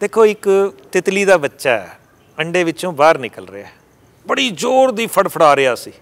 ਦੇਖੋ ਇੱਕ ਤਿਤਲੀ ਦਾ ਬੱਚਾ ਹੈ। ਅੰਡੇ ਵਿੱਚੋਂ ਬਾਹਰ ਨਿਕਲ ਰਿਹਾ ਹੈ। ਬੜੀ ਜ਼ੋਰ ਦੀ ਫੜਫੜਾ ਰਿਹਾ ਸੀ।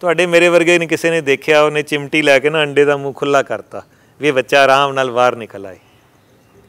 ਤੁਹਾਡੇ ਮੇਰੇ ਵਰਗੇ ਨੇ ਕਿਸੇ ਨੇ ਦੇਖਿਆ ਉਹਨੇ ਚਿਮਟੀ ਲੈ ਕੇ ਨਾ ਅੰਡੇ ਦਾ ਮੂੰਹ ਖੁੱਲਾ ਕਰਤਾ ਵੀ ਇਹ ਬੱਚਾ ਆਰਾਮ ਨਾਲ ਬਾਹਰ ਨਿਕਲ ਆਏ।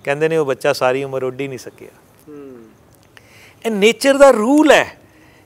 ਕਹਿੰਦੇ ਨੇ ਉਹ ਬੱਚਾ ਸਾਰੀ ਉਮਰ ਉੱਡ ਹੀ ਨਹੀਂ ਸਕਿਆ। ਇਹ ਨੇਚਰ ਦਾ ਰੂਲ ਹੈ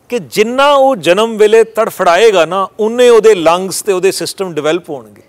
ਕਿ ਜਿੰਨਾ ਉਹ ਜਨਮ ਵੇਲੇ ਤੜਫੜਾਏਗਾ ਨਾ ਉਨੇ ਉਹਦੇ ਲੰਗਸ ਤੇ ਉਹਦੇ ਸਿਸਟਮ ਡਿਵੈਲਪ ਹੋਣਗੇ।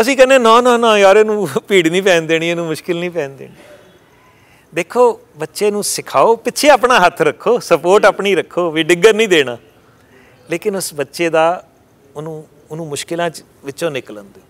ਅਸੀਂ ਕਹਿੰਦੇ ਨਾ ਨਾ ਨਾ ਯਾਰ ਇਹਨੂੰ ਭੀੜ ਨਹੀਂ ਪੈਣ ਦੇਣੀ ਇਹਨੂੰ ਮੁਸ਼ਕਿਲ ਨਹੀਂ ਪੈਣ ਦੇਣੀ। ਦੇਖੋ ਬੱਚੇ ਨੂੰ ਸਿਖਾਓ ਪਿੱਛੇ ਆਪਣਾ ਹੱਥ ਰੱਖੋ ਸਪੋਰਟ ਆਪਣੀ ਰੱਖੋ ਵੀ ਡਿੱਗਣ ਨਹੀਂ ਦੇਣਾ। ਲੇਕਿਨ ਉਸ ਬੱਚੇ ਦਾ ਉਹਨੂੰ ਉਹਨੂੰ ਮੁਸ਼ਕਿਲਾਂ ਵਿੱਚੋਂ ਨਿਕਲਣ ਦਿਓ।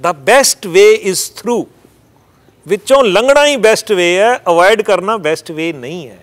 The best way is through ਵਿੱਚੋਂ ਲੰਘਣਾ ਹੀ ਬੈਸਟ ਵੇ ਹੈ ਅਵੋਇਡ ਕਰਨਾ ਬੈਸਟ ਵੇ ਨਹੀਂ ਹੈ।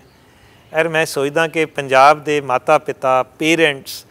ਐਰ ਮੈਂ ਸੋਚਦਾ ਕਿ ਪੰਜਾਬ ਦੇ ਮਾਤਾ ਪਿਤਾ ਪੇਰੈਂਟਸ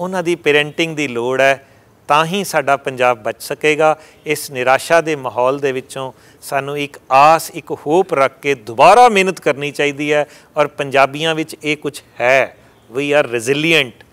ਉਹਨਾਂ ਦੀ ਪੇਰੈਂਟਿੰਗ ਦੀ ਲੋੜ ਹੈ, ਤਾਂ ਹੀ ਸਾਡਾ ਪੰਜਾਬ ਬਚ ਸਕੇਗਾ। ਇਸ ਨਿਰਾਸ਼ਾ ਦੇ ਮਾਹੌਲ ਦੇ ਵਿੱਚੋਂ ਸਾਨੂੰ ਇੱਕ ਆਸ, ਇੱਕ ਹੋਪ ਰੱਖ ਕੇ ਦੁਬਾਰਾ ਮਿਹਨਤ ਕਰਨੀ ਚਾਹੀਦੀ ਹੈ ਔਰ ਪੰਜਾਬੀਆਂ ਵਿੱਚ ਇਹ ਕੁਝ ਹੈ। ਵੀ ਆਰ ਰੈਜ਼ਿਲੀਐਂਟ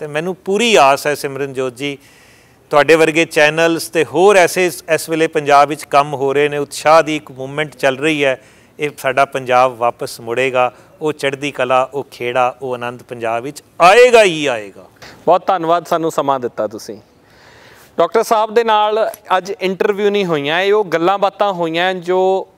ਤੇ ਮੈਨੂੰ ਪੂਰੀ ਆਸ ਹੈ ਸਿਮਰਨਜੋਤ ਜੀ ਤੁਹਾਡੇ ਵਰਗੇ ਚੈਨਲਸ ਤੇ ਹੋਰ ਐਸੇ ਇਸ ਵੇਲੇ ਪੰਜਾਬ ਵਿੱਚ ਕੰਮ ਹੋ ਰਹੇ ਨੇ, ਉਤਸ਼ਾਹ ਦੀ ਇੱਕ ਮੂਵਮੈਂਟ ਚੱਲ ਰਹੀ ਹੈ, ਇਹ ਸਾਡਾ ਪੰਜਾਬ ਵਾਪਸ ਮੁੜੇਗਾ, ਉਹ ਚੜ੍ਹਦੀ ਕਲਾ, ਉਹ ਖੇੜਾ, ਉਹ ਆਨੰਦ ਪੰਜਾਬ ਵਿੱਚ ਆਏਗਾ ਹੀ ਆਏਗਾ। ਬਹੁਤ ਧੰਨਵਾਦ ਸਾਨੂੰ ਸਮਾਂ ਦਿੱਤਾ ਤੁਸੀਂ। ਡਾਕਟਰ ਸਾਹਿਬ ਦੇ ਨਾਲ ਅੱਜ ਇੰਟਰਵਿਊ ਨਹੀਂ ਹੋਈਆਂ, ਇਹ ਉਹ ਗੱਲਾਂ ਬਾਤਾਂ ਹੋਈਆਂ ਜੋ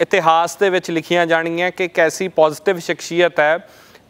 ਇਤਿਹਾਸ ਦੇ ਵਿੱਚ ਲਿਖੀਆਂ ਜਾਣਗੀਆਂ ਕਿ ਕੈਸੀ ਪੋਜ਼ਿਟਿਵ ਸ਼ਖਸੀਅਤ ਹੈ।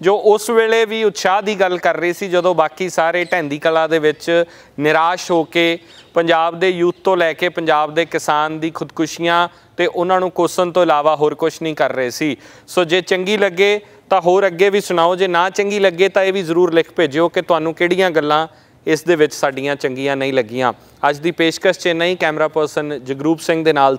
ਜੋ ਉਸ ਵੇਲੇ ਵੀ ਉਤਸ਼ਾਹ ਦੀ ਗੱਲ ਕਰ ਰਹੀ ਸੀ, ਜਦੋਂ ਬਾਕੀ ਸਾਰੇ ਢੈਂਦੀ ਕਲਾ ਦੇ ਵਿੱਚ ਨਿਰਾਸ਼ ਹੋ ਕੇ ਪੰਜਾਬ ਦੇ ਯੂਥ ਤੋਂ ਲੈ ਕੇ ਪੰਜਾਬ ਦੇ ਕਿਸਾਨ ਦੀ ਖੁਦਕੁਸ਼ੀਆਂ ਤੇ ਉਹਨਾਂ ਨੂੰ ਕੋਸਣ ਤੋਂ ਇਲਾਵਾ ਹੋਰ ਕੁਝ ਨਹੀਂ ਕਰ ਰਹੇ ਸੀ। ਸੋ ਜੇ ਚੰਗੀ ਲੱਗੇ ਤਾਂ ਹੋਰ ਅੱਗੇ ਵੀ ਸੁਣਾਓ, ਜੇ ਨਾ ਚੰਗੀ ਲੱਗੇ ਤਾਂ ਇਹ ਵੀ ਜ਼ਰੂਰ ਲਿਖ ਭੇਜਿਓ ਕਿ ਤੁਹਾਨੂੰ ਕਿਹੜੀਆਂ ਗੱਲਾਂ ਇਸ ਦੇ ਵਿੱਚ ਸਾਡੀਆਂ ਚੰਗੀਆਂ ਨਹੀਂ ਲੱਗੀਆਂ। ਅੱਜ ਦੀ ਪੇਸ਼ਕਸ਼ ਚੇਨਈ ਕੈਮਰਾ ਪਰਸਨ ਜਗਰੂਪ ਸਿੰਘ ਦੇ ਨਾਲ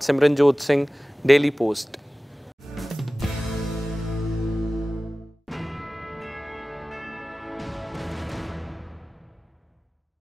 ਸਿਮਰਨਜੋਤ ਸਿੰਘ ਡੇਲੀ ਪੋਸਟ